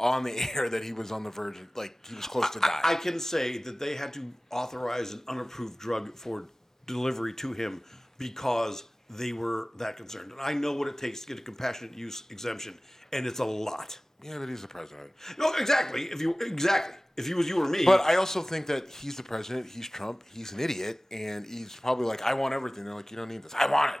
on the air that he was on the verge of like he was close to die. I, I can say that they had to authorize an unapproved drug for delivery to him because they were that concerned. And I know what it takes to get a compassionate use exemption, and it's a lot. yeah, but he's the president. No, exactly. If you exactly, if he was you or me, But I also think that he's the president. He's Trump. He's an idiot, and he's probably like, "I want everything." They're like, "You don't need this. I want it."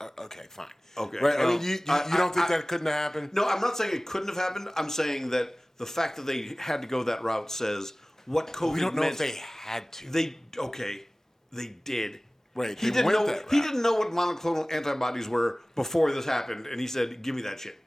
Like, uh, okay, fine. Okay, right. I mean, you you, I- you don't I- think that couldn't have happened? no, I'm not saying it couldn't have happened. I'm saying that the fact that they had to go that route says what COVID We don't know meant. if they had to. They okay, they did. Right, He didn't know. He didn't know what monoclonal antibodies were before this happened, and he said, "Give me that shit."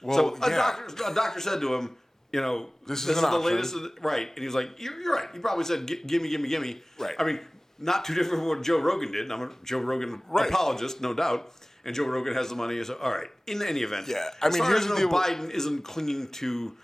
well, so a yeah. doctor, a doctor said to him, "You know, This this, is is, the option." latest, the- right?" And he was like, "You're, you're right." He probably said, gimme, give me, give me." Right. I mean, not too different from what Joe Rogan did. and I'm a Joe Rogan Right. apologist, no doubt. And Joe Rogan has the money. So, all right. In any event, Yeah, I mean, here's the deal Biden isn't clinging to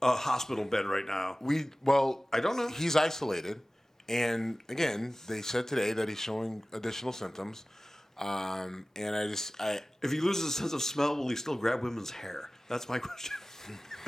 a hospital bed right now. We well, I don't know. He's isolated, and again, they said today that he's showing additional symptoms. Um, and I just I If he loses a sense of smell, will he still grab women's hair? That's my question.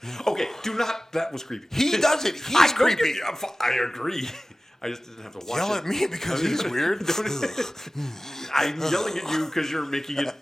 okay, do not. That was creepy. He does it. He's I creepy. get- I'm fi- I agree. I just didn't have to watch yell it. at me because he's weird. I'm yelling at you because you're making it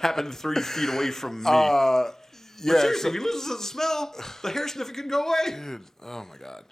happen three feet away from me. uh, But yeah. seriously, so- if he loses the smell, the hair sniffer can go away. dude, oh my god.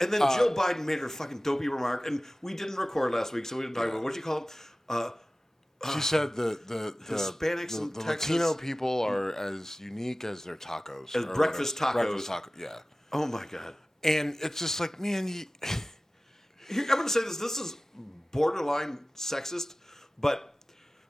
And then Uh, Jill Biden made her fucking dopey remark, and we didn't record last week, so we didn't talk about what you call it. Uh, She said the the, the Hispanics the, in the Texas- Latino people are as unique as their tacos. As or breakfast whatever. tacos. Breakfast taco, yeah. oh my god. And it's just like, man, you, Here, I'm going to say this. This is borderline sexist, but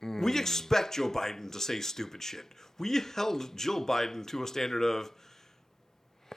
Hmm. we expect Joe Biden to say stupid shit. We held Jill Biden to a standard of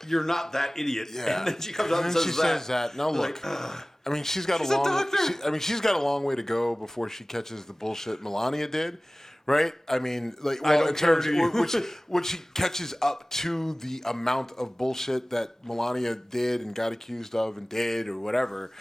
you're not that idiot, yeah. and then she comes out and, then says she that. says that. Now Like, look. I mean, she's got She's a a long. doctor. she- I mean, she's got a long way to go before she catches the bullshit Melania did, right? I mean, like, well, in terms you? which which she catches up to the amount of bullshit that Melania did and got accused of and did or whatever.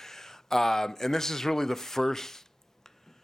Um, and this is really the first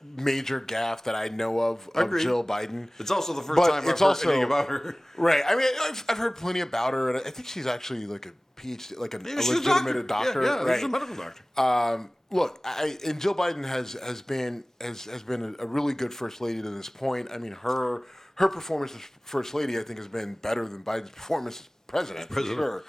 major gaffe that I know of of Agreed. Jill Biden. It's also the first But time I've it's heard also- anything about her. Right. I mean, I've, I've heard plenty about her, and I think she's actually like a PhD, like a, a Yeah, a legitimate doctor. doctor. Yeah, yeah right. she's a medical doctor. Um, look, I, and Jill Biden has has been has has been a, a really good first lady to this point. I mean, her her performance as first lady, I think, has been better than Biden's performance as president. for President. sure.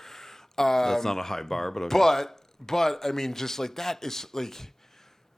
That's not a high bar, but okay. But but I mean, just like that is like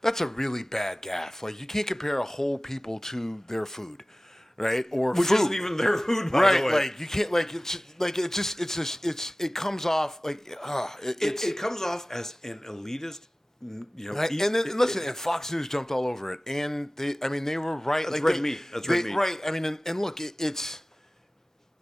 that's a really bad gaffe. Like you can't compare a whole people to their food, right? Or which food. isn't even their food, by right. the way. Like you can't like it's like it's just it's just it's it comes off like uh, it, it, it's it comes off as an elitist, you know. And then it- and listen, and Fox News jumped all over it, and they, I mean, they were right. That's like red they, meat. That's they, red meat. Right. I mean, and, and look, it, it's,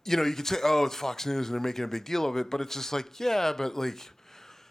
you know, you could say, oh, it's Fox News, and they're making a big deal of it, but it's just like, yeah, but like,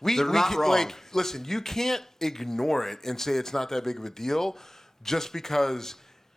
we, They're we not can- wrong. like, listen, you can't ignore it and say it's not that big of a deal, just because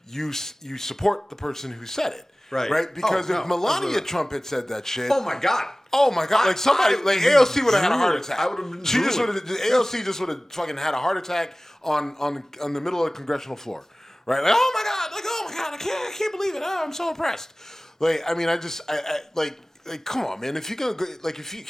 you s- you support the person who said it. Right. Right. Oh, because Oh, if Melania absolutely. Trump had said that shit, oh my god. Oh my god! I- Like somebody, I like AOC would have had a heart drooling. attack. I would've been She just would drooling. have. AOC just would have fucking had a heart attack on on on the middle of the congressional floor, right? Like, oh my god! Like, oh my god! I can't, I can't believe it! Oh, I'm so impressed. Like, I mean, I just, I, I like, like, come on, man. If you're gonna go, like, if you,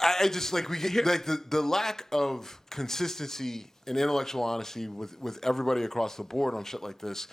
I, I just like we get like the the lack of consistency and intellectual honesty with with everybody across the board on shit like this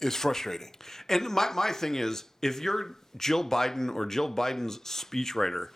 is frustrating. And my, my thing is, if you're Jill Biden or Jill Biden's speechwriter,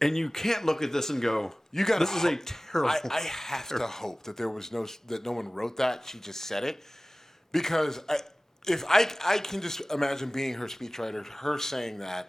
and you can't look at this and go, You got this is a terrible. I, I have to hope that there was no that no one wrote that. She just said it because I, if I I can just imagine being her speechwriter, her saying that,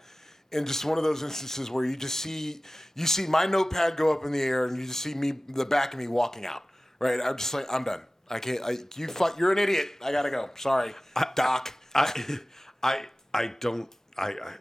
in just one of those instances where you just see you see my notepad go up in the air and you just see me the back of me walking out. Right, I'm just like I'm done. I can't. I, you fuck. You're an idiot. I gotta go. Sorry, Doc. I, I, I don't. I, I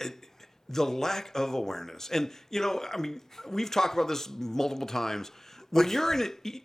it, the lack of awareness, and you know, I mean, we've talked about this multiple times. When you're in it,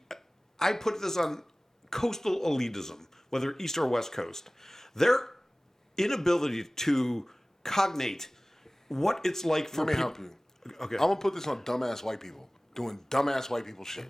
I put this on coastal elitism, whether east or west coast. Their inability to cognate what it's like for Let me peop- help you. Okay. I'm gonna put this on dumbass white people doing dumbass white people shit,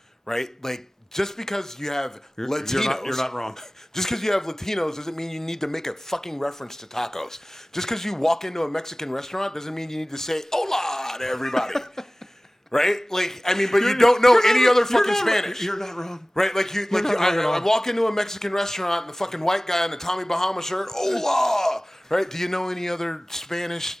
right? Like just because you have You're- Latinos, you're not- you're not wrong. Just because you have Latinos doesn't mean you need to make a fucking reference to tacos. Just because you walk into a Mexican restaurant doesn't mean you need to say "Hola" to everybody, right? Like I mean, but you don't know any not- other you're fucking not- Spanish. You're not wrong. Right, like you, like you, I. I walk into a Mexican restaurant and the fucking white guy in the Tommy Bahama shirt, hola, right? Do you know any other Spanish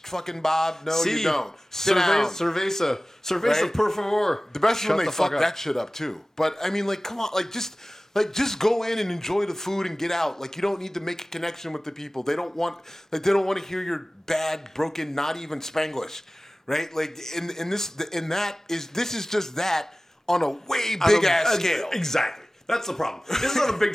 fucking Bob? No, See, you don't. Sit cerveza, down. cerveza, cerveza, Right? por favor. The best when they the fuck up. that shit up too. But I mean, like, come on, like just like just go in and enjoy the food and get out. Like you don't need to make a connection with the people. They don't want like they don't want to hear your bad, broken, not even Spanglish, right? Like in in this in that is this is just that on a way big ass scale. Exactly. That's the problem. This is on a big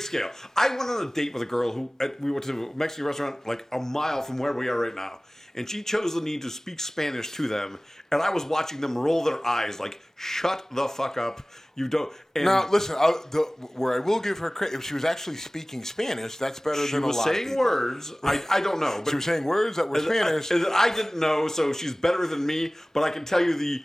scale. I went on a date with a girl who at, we went to a Mexican restaurant like a mile from where we are right now, and she chose the need to speak Spanish to them, and I was watching them roll their eyes like, "Shut the fuck up, you don't." And Now listen, I, the, where I will give her credit, if she was actually speaking Spanish, that's better she than a lot of saying words. I, I don't know, but She was saying words that were Spanish. I, I didn't know, so she's better than me. But I can tell you the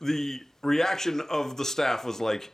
the reaction of the staff was like,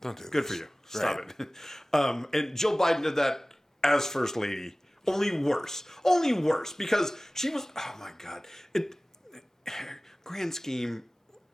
Don't do Good this. for you. Stop Right. it. Um, and Jill Biden did that as first lady. Only worse. Only worse because she was. Oh my God! It grand scheme.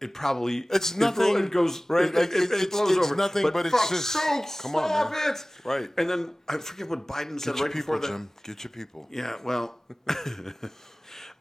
It probably It's nothing, It, goes right, It, like, it, it, it's- blows it's over. nothing, but it's fuck's just- sake, come on, stop man. it. Right. And then I forget what Biden said. Get your right people, before that. Jim. Get your people. Yeah, well,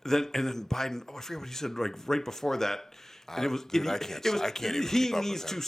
then and then Biden. Oh, I forget what he said. Like right before that, and it was. dude, it, I can't- It was. I can't even He keep up needs to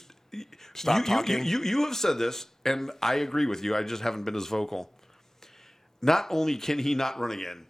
Stop you, talking. You, you you have said this, and I agree with you. I just haven't been as vocal. Not only can he not run again,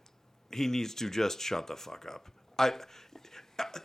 he needs to just shut the fuck up. I.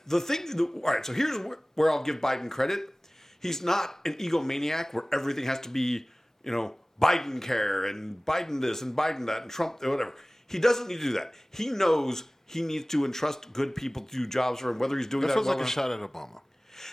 The thing. The, all right. So here's where, where I'll give Biden credit. He's not an egomaniac where everything has to be, you know, Biden care and Biden this and Biden that and Trump whatever. He doesn't need to do that. He knows he needs to entrust good people to do jobs for him, whether he's doing That that. feels well like a shot at Obama.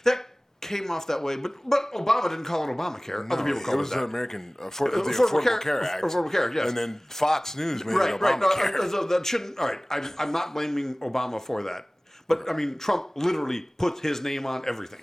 That came off that way, but but Obama didn't call it Obamacare. Other people it called was it the. American uh, for, the Affordable Affordable, Care- Care, Act. Affordable Care, yes. And then Fox News made right, it right. No, Obamacare. so that shouldn't. All right, I'm, I'm not blaming Obama for that, but I mean Trump literally puts his name on everything.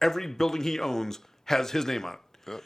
Every building he owns has his name on it.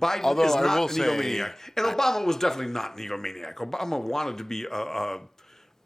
Biden Although is not an say- egomaniac, and Obama was definitely not an egomaniac. Obama wanted to be a, a,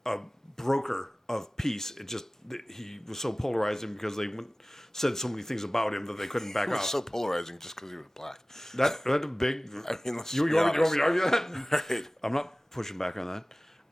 a broker of peace. It just he was so polarizing because they went, said so many things about him that they couldn't back was off. so polarizing just because he was black. that that's a big. I mean, let's you, you, want me, you want me to argue that? Right. I'm not pushing back on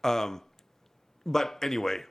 that. Um, but anyway,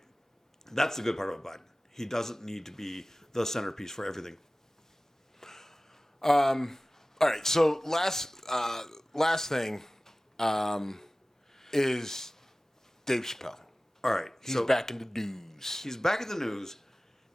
that's the good part about Biden. He doesn't need to be the centerpiece for everything. All right. So last uh, last thing um, is Dave Chappelle. All right, He's so back in the news. he's back in the news.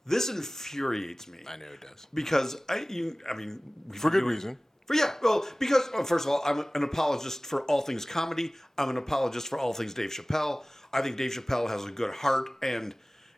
This infuriates me. I know it does. because I, you, I mean, For good reason. For yeah, well, because well, first of all, I'm an apologist for all things comedy. I'm an apologist for all things Dave Chappelle. I think Dave Chappelle has a good heart and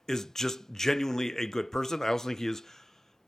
is just genuinely a good person. I also think he is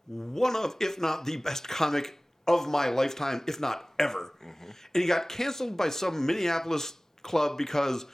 one of, if not the best comic of my lifetime, if not ever. Mm-hmm. And he got canceled by some Minneapolis club because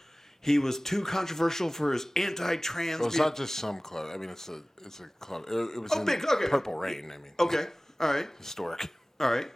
he was too controversial for his anti-trans. Well, it's not just some club. I mean, it's a it's a club. It, it was Oh, in big, okay. Purple Rain. I mean, okay, all right, historic. all right.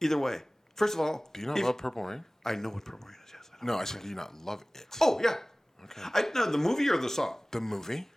Either way, first of all, Do you not if- love Purple Rain? I know what Purple Rain is. Yes, I know. No, I said do you not love it? Oh yeah. Okay. I no the movie or the song. The movie?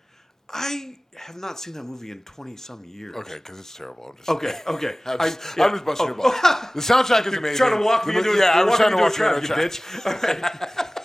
I have not seen that movie in twenty some years. Okay, because it's terrible. I'm just Okay. Okay. I'm I- just, yeah. I'm just busting your oh. balls. The soundtrack is amazing. Trying to walk me The mo- into a, yeah, I was trying to into walk a you trap, you a trap. bitch. All right.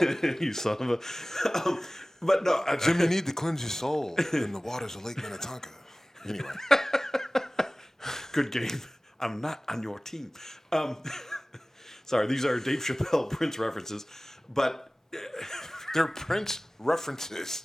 you son of a. Um, but no, I, Jim, you need to cleanse your soul in the waters of Lake Minnetonka. Anyway, good game. I'm not on your team. Um, sorry, these are Dave Chappelle Prince references, but they're Prince references.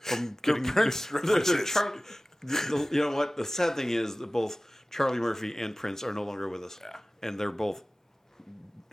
from They're Prince they're- they're references. Charlie- the- the- you know what? The sad thing is that both Charlie Murphy and Prince are no longer with us, Yeah. and they're both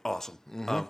awesome. Mm-hmm. Um,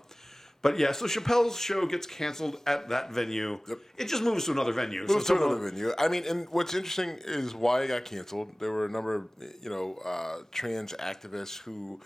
but yeah, so Chappelle's show gets canceled at that venue. Yep. It just moves to another venue. Move to so another venue. I mean, and what's interesting is why it got canceled. There were a number of you know uh, trans activists who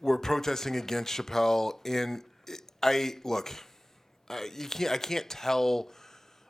were protesting against Chappelle, and I look, I, you can't I can't tell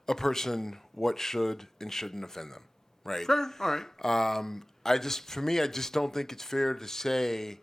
a person what should and shouldn't offend them, right? Sure, all right. Um, I just, for me, I just don't think it's fair to say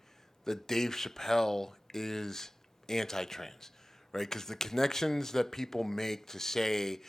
that Dave Chappelle is anti-trans, right? Because the connections that people make to say,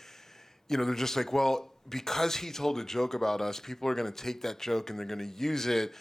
you know, they're just like, well, because he told a joke about us, people are going to take that joke and they're going to use it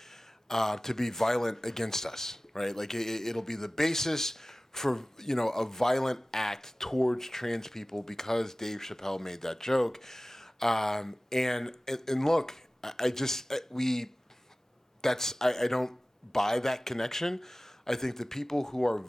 uh, to be violent against us, right? Like it, it'll be the basis for you know a violent act towards trans people because Dave Chappelle made that joke. Um, and, and look, I, just we that's I, I don't buy that connection. I think the people who are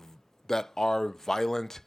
that are violent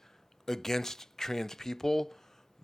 against trans people,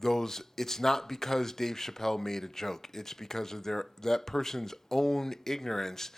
those it's not because Dave Chappelle made a joke. It's because of their that person's own ignorance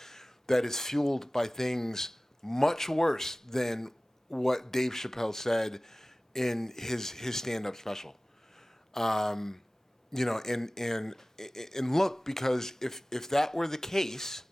that is fueled by things much worse than what Dave Chappelle said in his his stand up special Um, you know and and and look because if if that were the case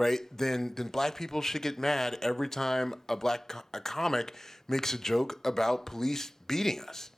right then then black people should get mad every time a black co- a comic makes a joke about police beating us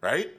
right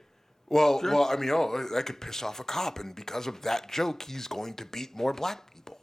well well i mean oh that could piss off a cop and because of that joke he's going to beat more black people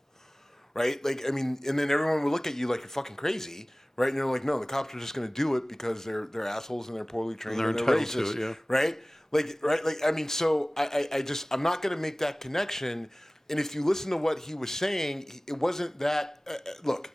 right like i mean and then everyone would look at you like you're fucking crazy right and you're like no the cops are just going to do it because they're they're assholes and they're poorly trained They're and they're entitled to racist it, yeah. right? Like, right? Like, I mean, so I, I, I just, I'm not going to make that connection. And if you listen to what he was saying, it wasn't that. Uh, uh, look,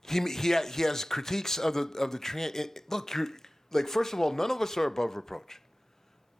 he he ha- he has critiques of the of the trans. Look, you're like, first of all, none of us are above reproach,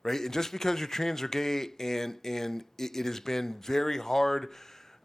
right? And just because you're trans or gay, and and it, it has been very hard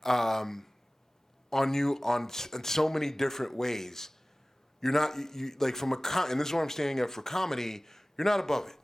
um, on you on, in so many different ways. You're not you, you like from a com- and this is where I'm standing up for comedy. You're not above it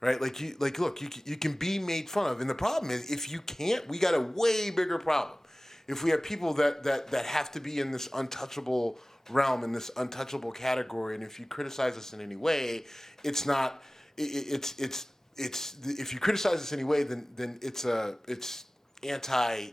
right? Like you, like look, you you can be made fun of, and the problem is if you can't, we got a way bigger problem. If we have people that that that have to be in this untouchable realm, in this untouchable category, and if you criticize us in any way, it's not, i- i it's it's it's if you criticize us anyway, then then it's a it's anti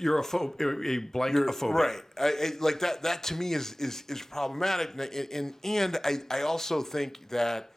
you're a pho- a blank You're- a phobic. Right. I, I, like that. That to me is is is problematic, and and, and I, I also think that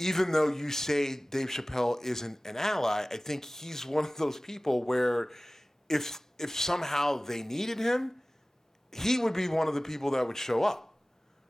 even though you say Dave Chappelle isn't an ally, I think he's one of those people where if if somehow they needed him, he would be one of the people that would show up,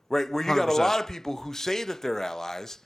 right? Where you got a lot of people who say that they're allies,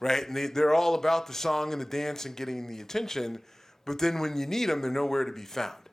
right? And they, they're all about the song and the dance and getting the attention, but then when you need them, they're nowhere to be found.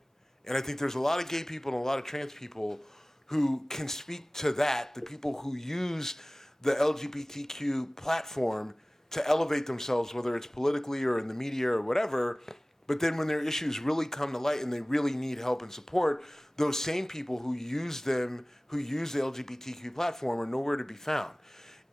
And I think there's a lot of gay people and a lot of trans people who can speak to that, the people who use the LGBTQ platform to elevate themselves, whether it's politically or in the media or whatever. But then when their issues really come to light and they really need help and support, those same people who use them, who use the LGBTQ platform, are nowhere to be found.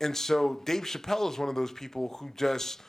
And so Dave Chappelle is one of those people who just,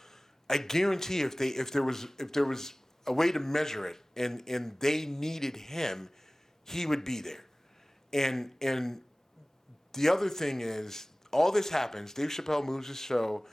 I guarantee, if they if there was if there was a way to measure it and and they needed him, he would be there. And and the other thing is, all this happens. Dave Chappelle moves his show,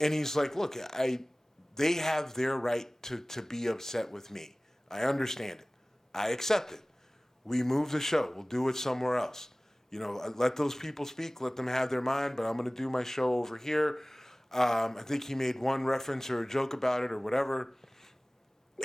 and he's like, "Look, I, they have their right to to be upset with me. I understand it. I accept it. We move the show. We'll do it somewhere else. You know, let those people speak. Let them have their mind. But I'm going to do my show over here. Um, I think he made one reference or a joke about it or whatever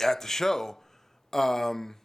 at the show. Um,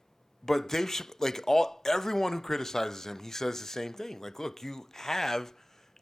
but Dave, like all everyone who criticizes him, he says the same thing. Like, look, you have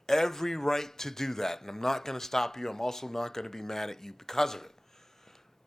every right to do that, and I'm not going to stop you. I'm also not going to be mad at you because of it.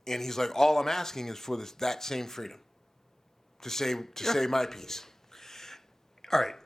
And he's like, all I'm asking is for this that same freedom to say to say my piece. All right.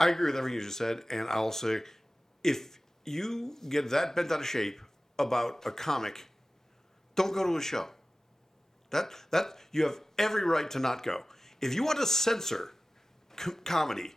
I agree with everything you just said, and I'll say if you get that bent out of shape about a comic, don't go to a show. That that you have every right to not go. If you want to censor co- comedy,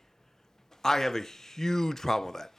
I have a huge problem with that.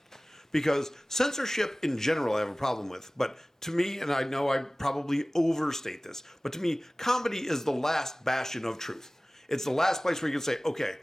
Because censorship in general, I have a problem with. But to me, and I know I probably overstate this, but to me, comedy is the last bastion of truth. It's the last place where you can say, okay,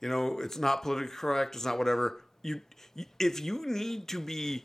you know, it's not politically correct, it's not whatever. You, if you need to be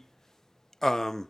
um,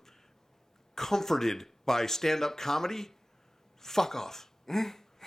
comforted by stand-up comedy, fuck off.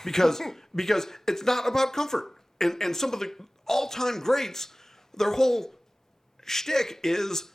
Because because it's not about comfort. And and some of the all-time greats, their whole shtick is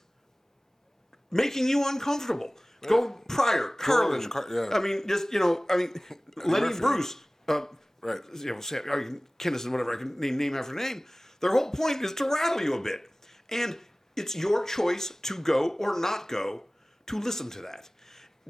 making you uncomfortable. Go Pryor, Carlin. Car- yeah. I mean, just you know, I mean, Lenny Murphy. Bruce, uh, Right. You know, Sam, or Kinison, whatever I can name name after name. Their whole point is to rattle you a bit, and it's your choice to go or not go to listen to that.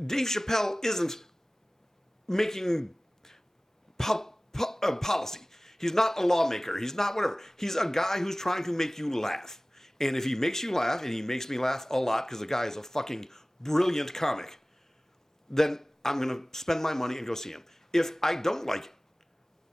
Dave Chappelle isn't making po- po- uh, policy. He's not a lawmaker. He's not whatever. He's a guy who's trying to make you laugh. And if he makes you laugh, and he makes me laugh a lot because the guy is a fucking brilliant comic, then I'm going to spend my money and go see him. If I don't like it,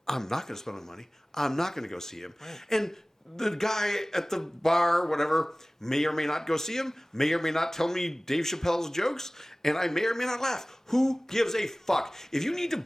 I'm not going to spend my money. I'm not going to go see him. And the guy at the bar, whatever, may or may not go see him, may or may not tell me Dave Chappelle's jokes, and I may or may not laugh. Who gives a fuck? If you need to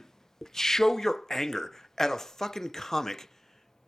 show your anger at a fucking comic,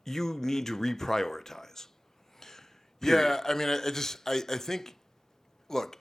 you need to reprioritize. Yeah, I mean, I, I just, I, I think, look,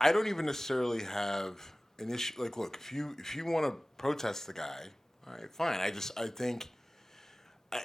I don't even necessarily have an issue. Like, look, if you if you want to protest the guy, all right, fine. I just, I think,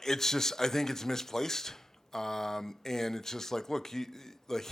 it's just, I think it's misplaced, um, and it's just like, look, you like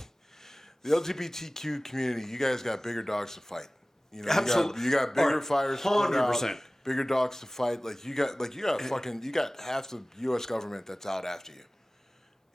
the LGBTQ community, you guys got bigger dogs to fight. You know, Absolutely. You got, you got bigger right, fires. out, 100%. Bigger dogs to fight. Like you got, like you got fucking, you got half the U.S. government that's out after you.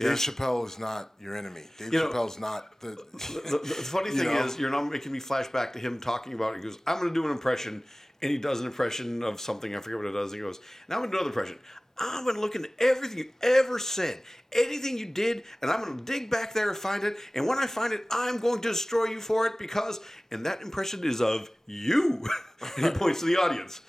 Dave Chappelle is not your enemy. Dave You know- Chappelle's not the. The, the funny You thing know? is, you're now making me flash back to him talking about. It. He goes, "I'm going to do an impression," and he does an impression of something. I forget what it does. He goes, "Now I'm going to do another impression. I'm going to look into everything you ever said, anything you did, and I'm going to dig back there and find it. And when I find it, I'm going to destroy you for it because, and that impression is of you." and he points to the audience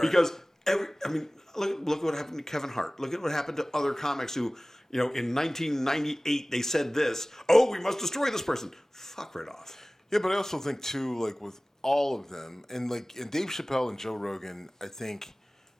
because every. I mean, look look what happened to Kevin Hart. Look at what happened to other comics who. You know, in 1998, they said this. Oh, we must destroy this person. Fuck right off. Yeah, but I also think too, like with all of them, and like and Dave Chappelle and Joe Rogan, I think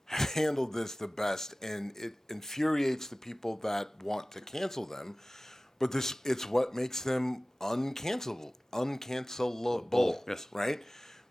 have handled this the best, and it infuriates the people that want to cancel them. But this, it's what makes them uncancelable, uncancelable. Yes. right?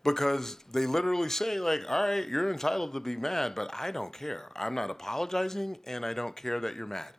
Because they literally say like, "All right, you're entitled to be mad, but I don't care. I'm not apologizing, and I don't care that you're mad."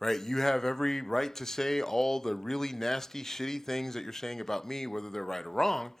Right? You have every right to say all the really nasty, shitty things that you're saying about me, whether they're right or wrong.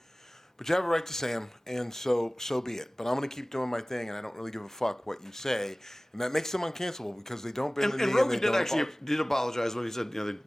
but you have a right to say them, and so so be it. But I'm going to keep doing my thing, and I don't really give a fuck what you say, and that makes them uncancelable because they don't bend And, the and knee Rogan they did actually apologize. did apologize when he said, you know, they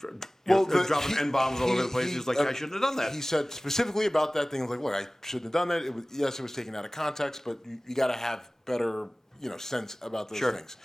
Well, know, they're the- dropping n bombs all over the place. he- He's like, uh, I shouldn't have done that. He said specifically about that thing. Like, look, I shouldn't have done that. It was yes, it was taken out of context, but you, you got to have better, you know, sense about those Sure. things.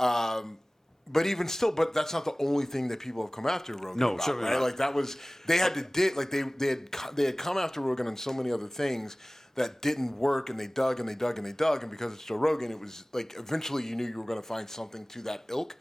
Um, but even still, but that's not the only thing that people have come after Rogan No, about, certainly right? not. Like that was they had to did like they they had they had come after Rogan on so many other things that didn't work, and they dug and they dug and they dug, and because it's Joe Rogan, it was like eventually you knew you were going to find something to that ilk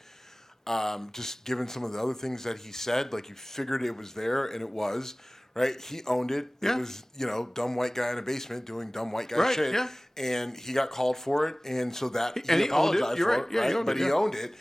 um, just given some of the other things that he said, like you figured it was there, and it was. Right, he owned it. Yeah. It was you know dumb white guy in a basement doing dumb white guy Right, shit, yeah. and he got called for it, and so that and he owned it. apologized You're for right. it, Yeah, he owned but it, he owned it.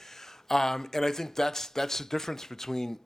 Um, and I think that's that's the difference between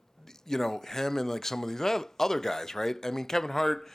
you know him and like some of these other guys, right? I mean, Kevin Hart.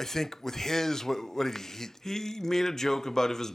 I think with his what, what did he, he he made a joke about if his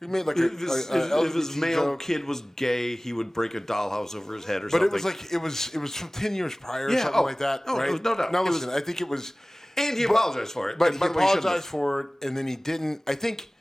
he made like a, if his, a- a if, his male joke. kid was gay, he would break a dollhouse over his head or But something. it was like it was it was from ten years prior or something oh, like that, oh, right? was no doubt. Now It was- listen, I think it was, and he but- apologized for it. but he way, apologized for it, and then he didn't. I think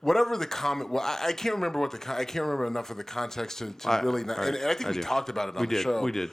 whatever the comment. Well, I, I can't remember what the con- I can't remember enough of the context to, to I- really. Not, right, and, and I think I we do. talked about it on we the did. show. We did.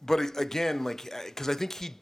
But again, like because I think he.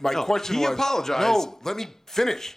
My No, question he was apologized. No, let me finish.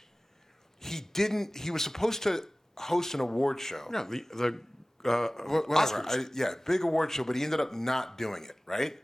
He didn't. He was supposed to host an award show. Yeah, the the uh, whatever. Oscars. I, yeah, big award show, but he ended up not doing it, right?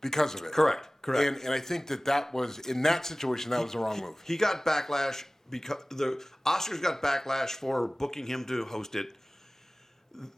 Because of it. Correct, correct. And, and I think that that was in that situation that was the wrong move. He got backlash because the Oscars got backlash for booking him to host it.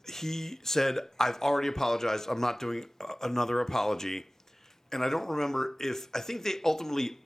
He said, "I've already apologized. I'm not doing another apology." And I don't remember if I think they ultimately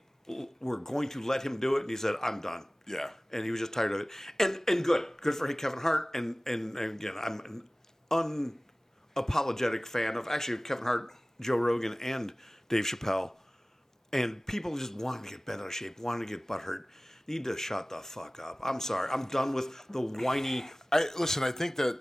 were going to let him do it, and he said, "I'm done." Yeah. and he was just tired of it. And and good, good for Kevin Hart. And and, and again, I'm an unapologetic fan of actually Kevin Hart, Joe Rogan, and Dave Chappelle. And people just wanted to get bent out of shape, wanted to get butthurt, need to shut the fuck up. I'm sorry. I'm done with the whiny. I listen. I think that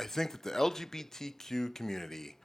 I think that the LGBTQ community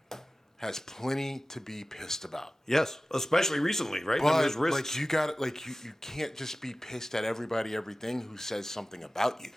has plenty to be pissed about. Yes, especially recently, right? But like you got like you, you can't just be pissed at everybody, everything who says something about you,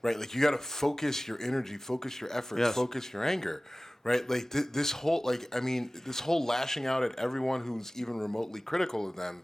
right? Like you got to focus your energy, focus your efforts, Yes. focus your anger, right? Like th- this whole like I mean this whole lashing out at everyone who's even remotely critical of them.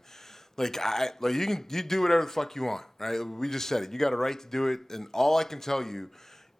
Like I like you can you do whatever the fuck you want, right? We just said it. You got a right to do it, and all I can tell you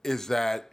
is that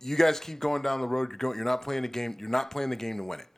you guys keep going down the road. You're going. You're not playing the game. You're not playing the game to win it,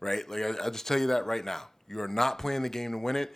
right? Like I, I just tell you that right now. You are not playing the game to win it.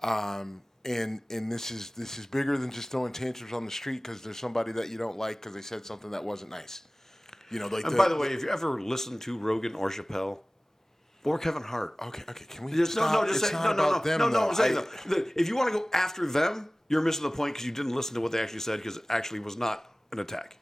Um, and and this is this is bigger than just throwing tantrums on the street because there's somebody that you don't like because they said something that wasn't nice. You know, like and by the way, if you ever listen to Rogan or Chappelle or Kevin Hart, okay, okay, can we Just, stop? no, no, just it's say, no, no, no, them, no, no. though. I'm saying, I- though, if you want to go after them, you're missing the point because you didn't listen to what they actually said because it actually was not an attack.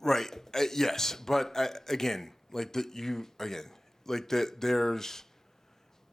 Right. Uh, yes, but uh, again, like the you again, like the there's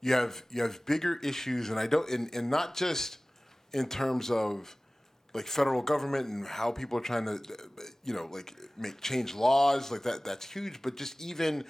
you have you have bigger issues, and I don't, and, and not just in terms of like federal government and how people are trying to, uh, you know, like make change laws like that. That's huge, but just even,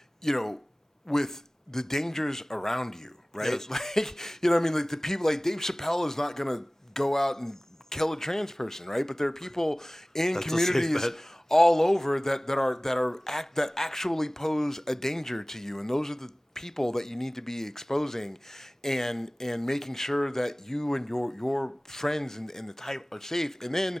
you know, with the dangers around you, right? Yes. Like you know, what I mean, like the people like Dave Chappelle is not gonna go out and kill a trans person, right? But there are people in That's communities all over that, that are that are act that actually pose a danger to you and those are the people that you need to be exposing and and making sure that you and your your friends and, and the type are safe and then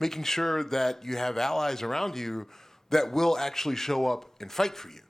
making sure that you have allies around you that will actually show up and fight for you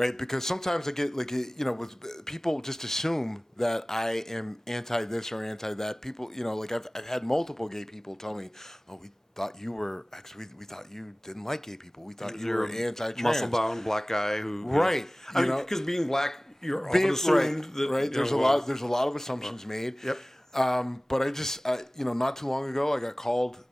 right? Because sometimes I get like you know, with people just assume that I am anti this or anti that. People, you know, like I've I've had multiple gay people tell me, "Oh, we thought you were actually we, we thought you didn't like gay people. We thought you were a anti-trans." muscle-bound black guy who, you know- Right, I you mean, know. because being black, you're often Being- assumed right, that right. There's know, a well, lot. There's a lot of assumptions made. Yep. Um, but I just, I, you know, not too long ago, I got called.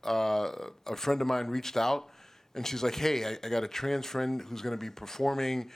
Uh, a friend of mine reached out, and she's like, "Hey, I, I got a trans friend who's going to be performing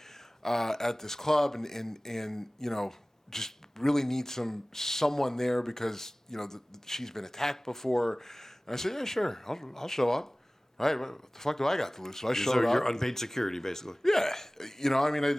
uh, at this club, and, and and you know, just really need some someone there because you know the, she's been attacked before." And I said, "Yeah, sure, I'll, I'll show up." Right? What the fuck do I got to lose? So I showed up. So showed you're unpaid security, basically. Yeah, you know, I mean, I, I,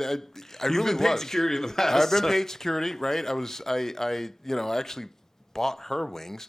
I You've really been paid was. security in the past. I've been paid security, right? I was, I, I, you know, I actually bought her wings.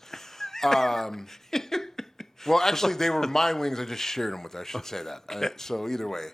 Um, well, actually, they were my wings. I just shared them with her. I should say that. Uh, so either way.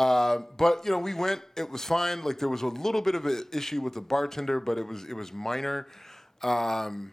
Uh, but you know, we went. It was fine. Like there was a little bit of an issue with the bartender, but it was it was minor. Um,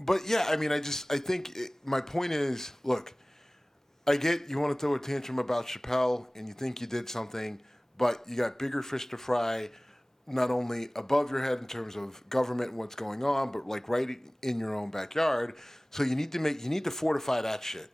but yeah, I mean, I just I think it, my point is, look, I get you want to throw a tantrum about Chappelle and you think you did something, but you got bigger fish to fry, not only above your head in terms of government and what's going on, but like right in your own backyard. So you need to make you need to fortify that shit.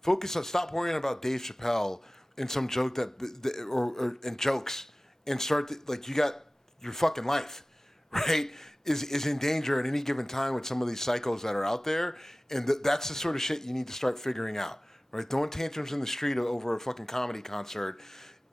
Focus on stop worrying about Dave Chappelle and some joke that or, or and jokes and start to, like you got your fucking life, right? Is is in danger at any given time with some of these cycles that are out there, and th- that's the sort of shit you need to start figuring out, right? Throwing tantrums in the street over a fucking comedy concert,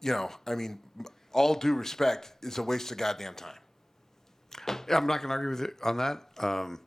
you know, I mean, all due respect, is a waste of goddamn time. Yeah, I'm not going to argue with you on that. Um,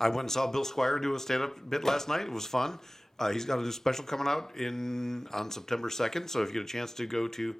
I went and saw Bill Squire do a stand-up bit last night. It was fun. Uh, he's got a new special coming out in on September 2nd. So if you get a chance to go to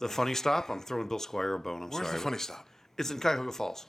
the Funny Stop, I'm throwing Bill Squire a bone. I'm sorry. Where's sorry. the funny stop? It's in Cuyahoga Falls.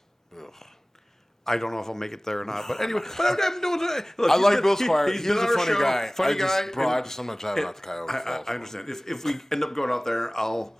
I don't know if I'll make it there or not, but anyway. But I'm, I'm doing it. Look, I like been- Bill he- Squire. he's He's, a funny show, guy. Funny I just, guy. bro, and- I just I'm not driving out to Cuyahoga I, Falls. I, I understand. If, if we end up going out there, I'll.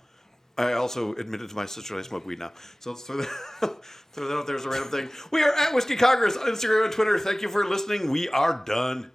I also admitted to my sister I smoke weed now. So let's throw that, throw that out there as a random thing. We are at Whiskey Congress on Instagram and Twitter. Thank you for listening. We are done.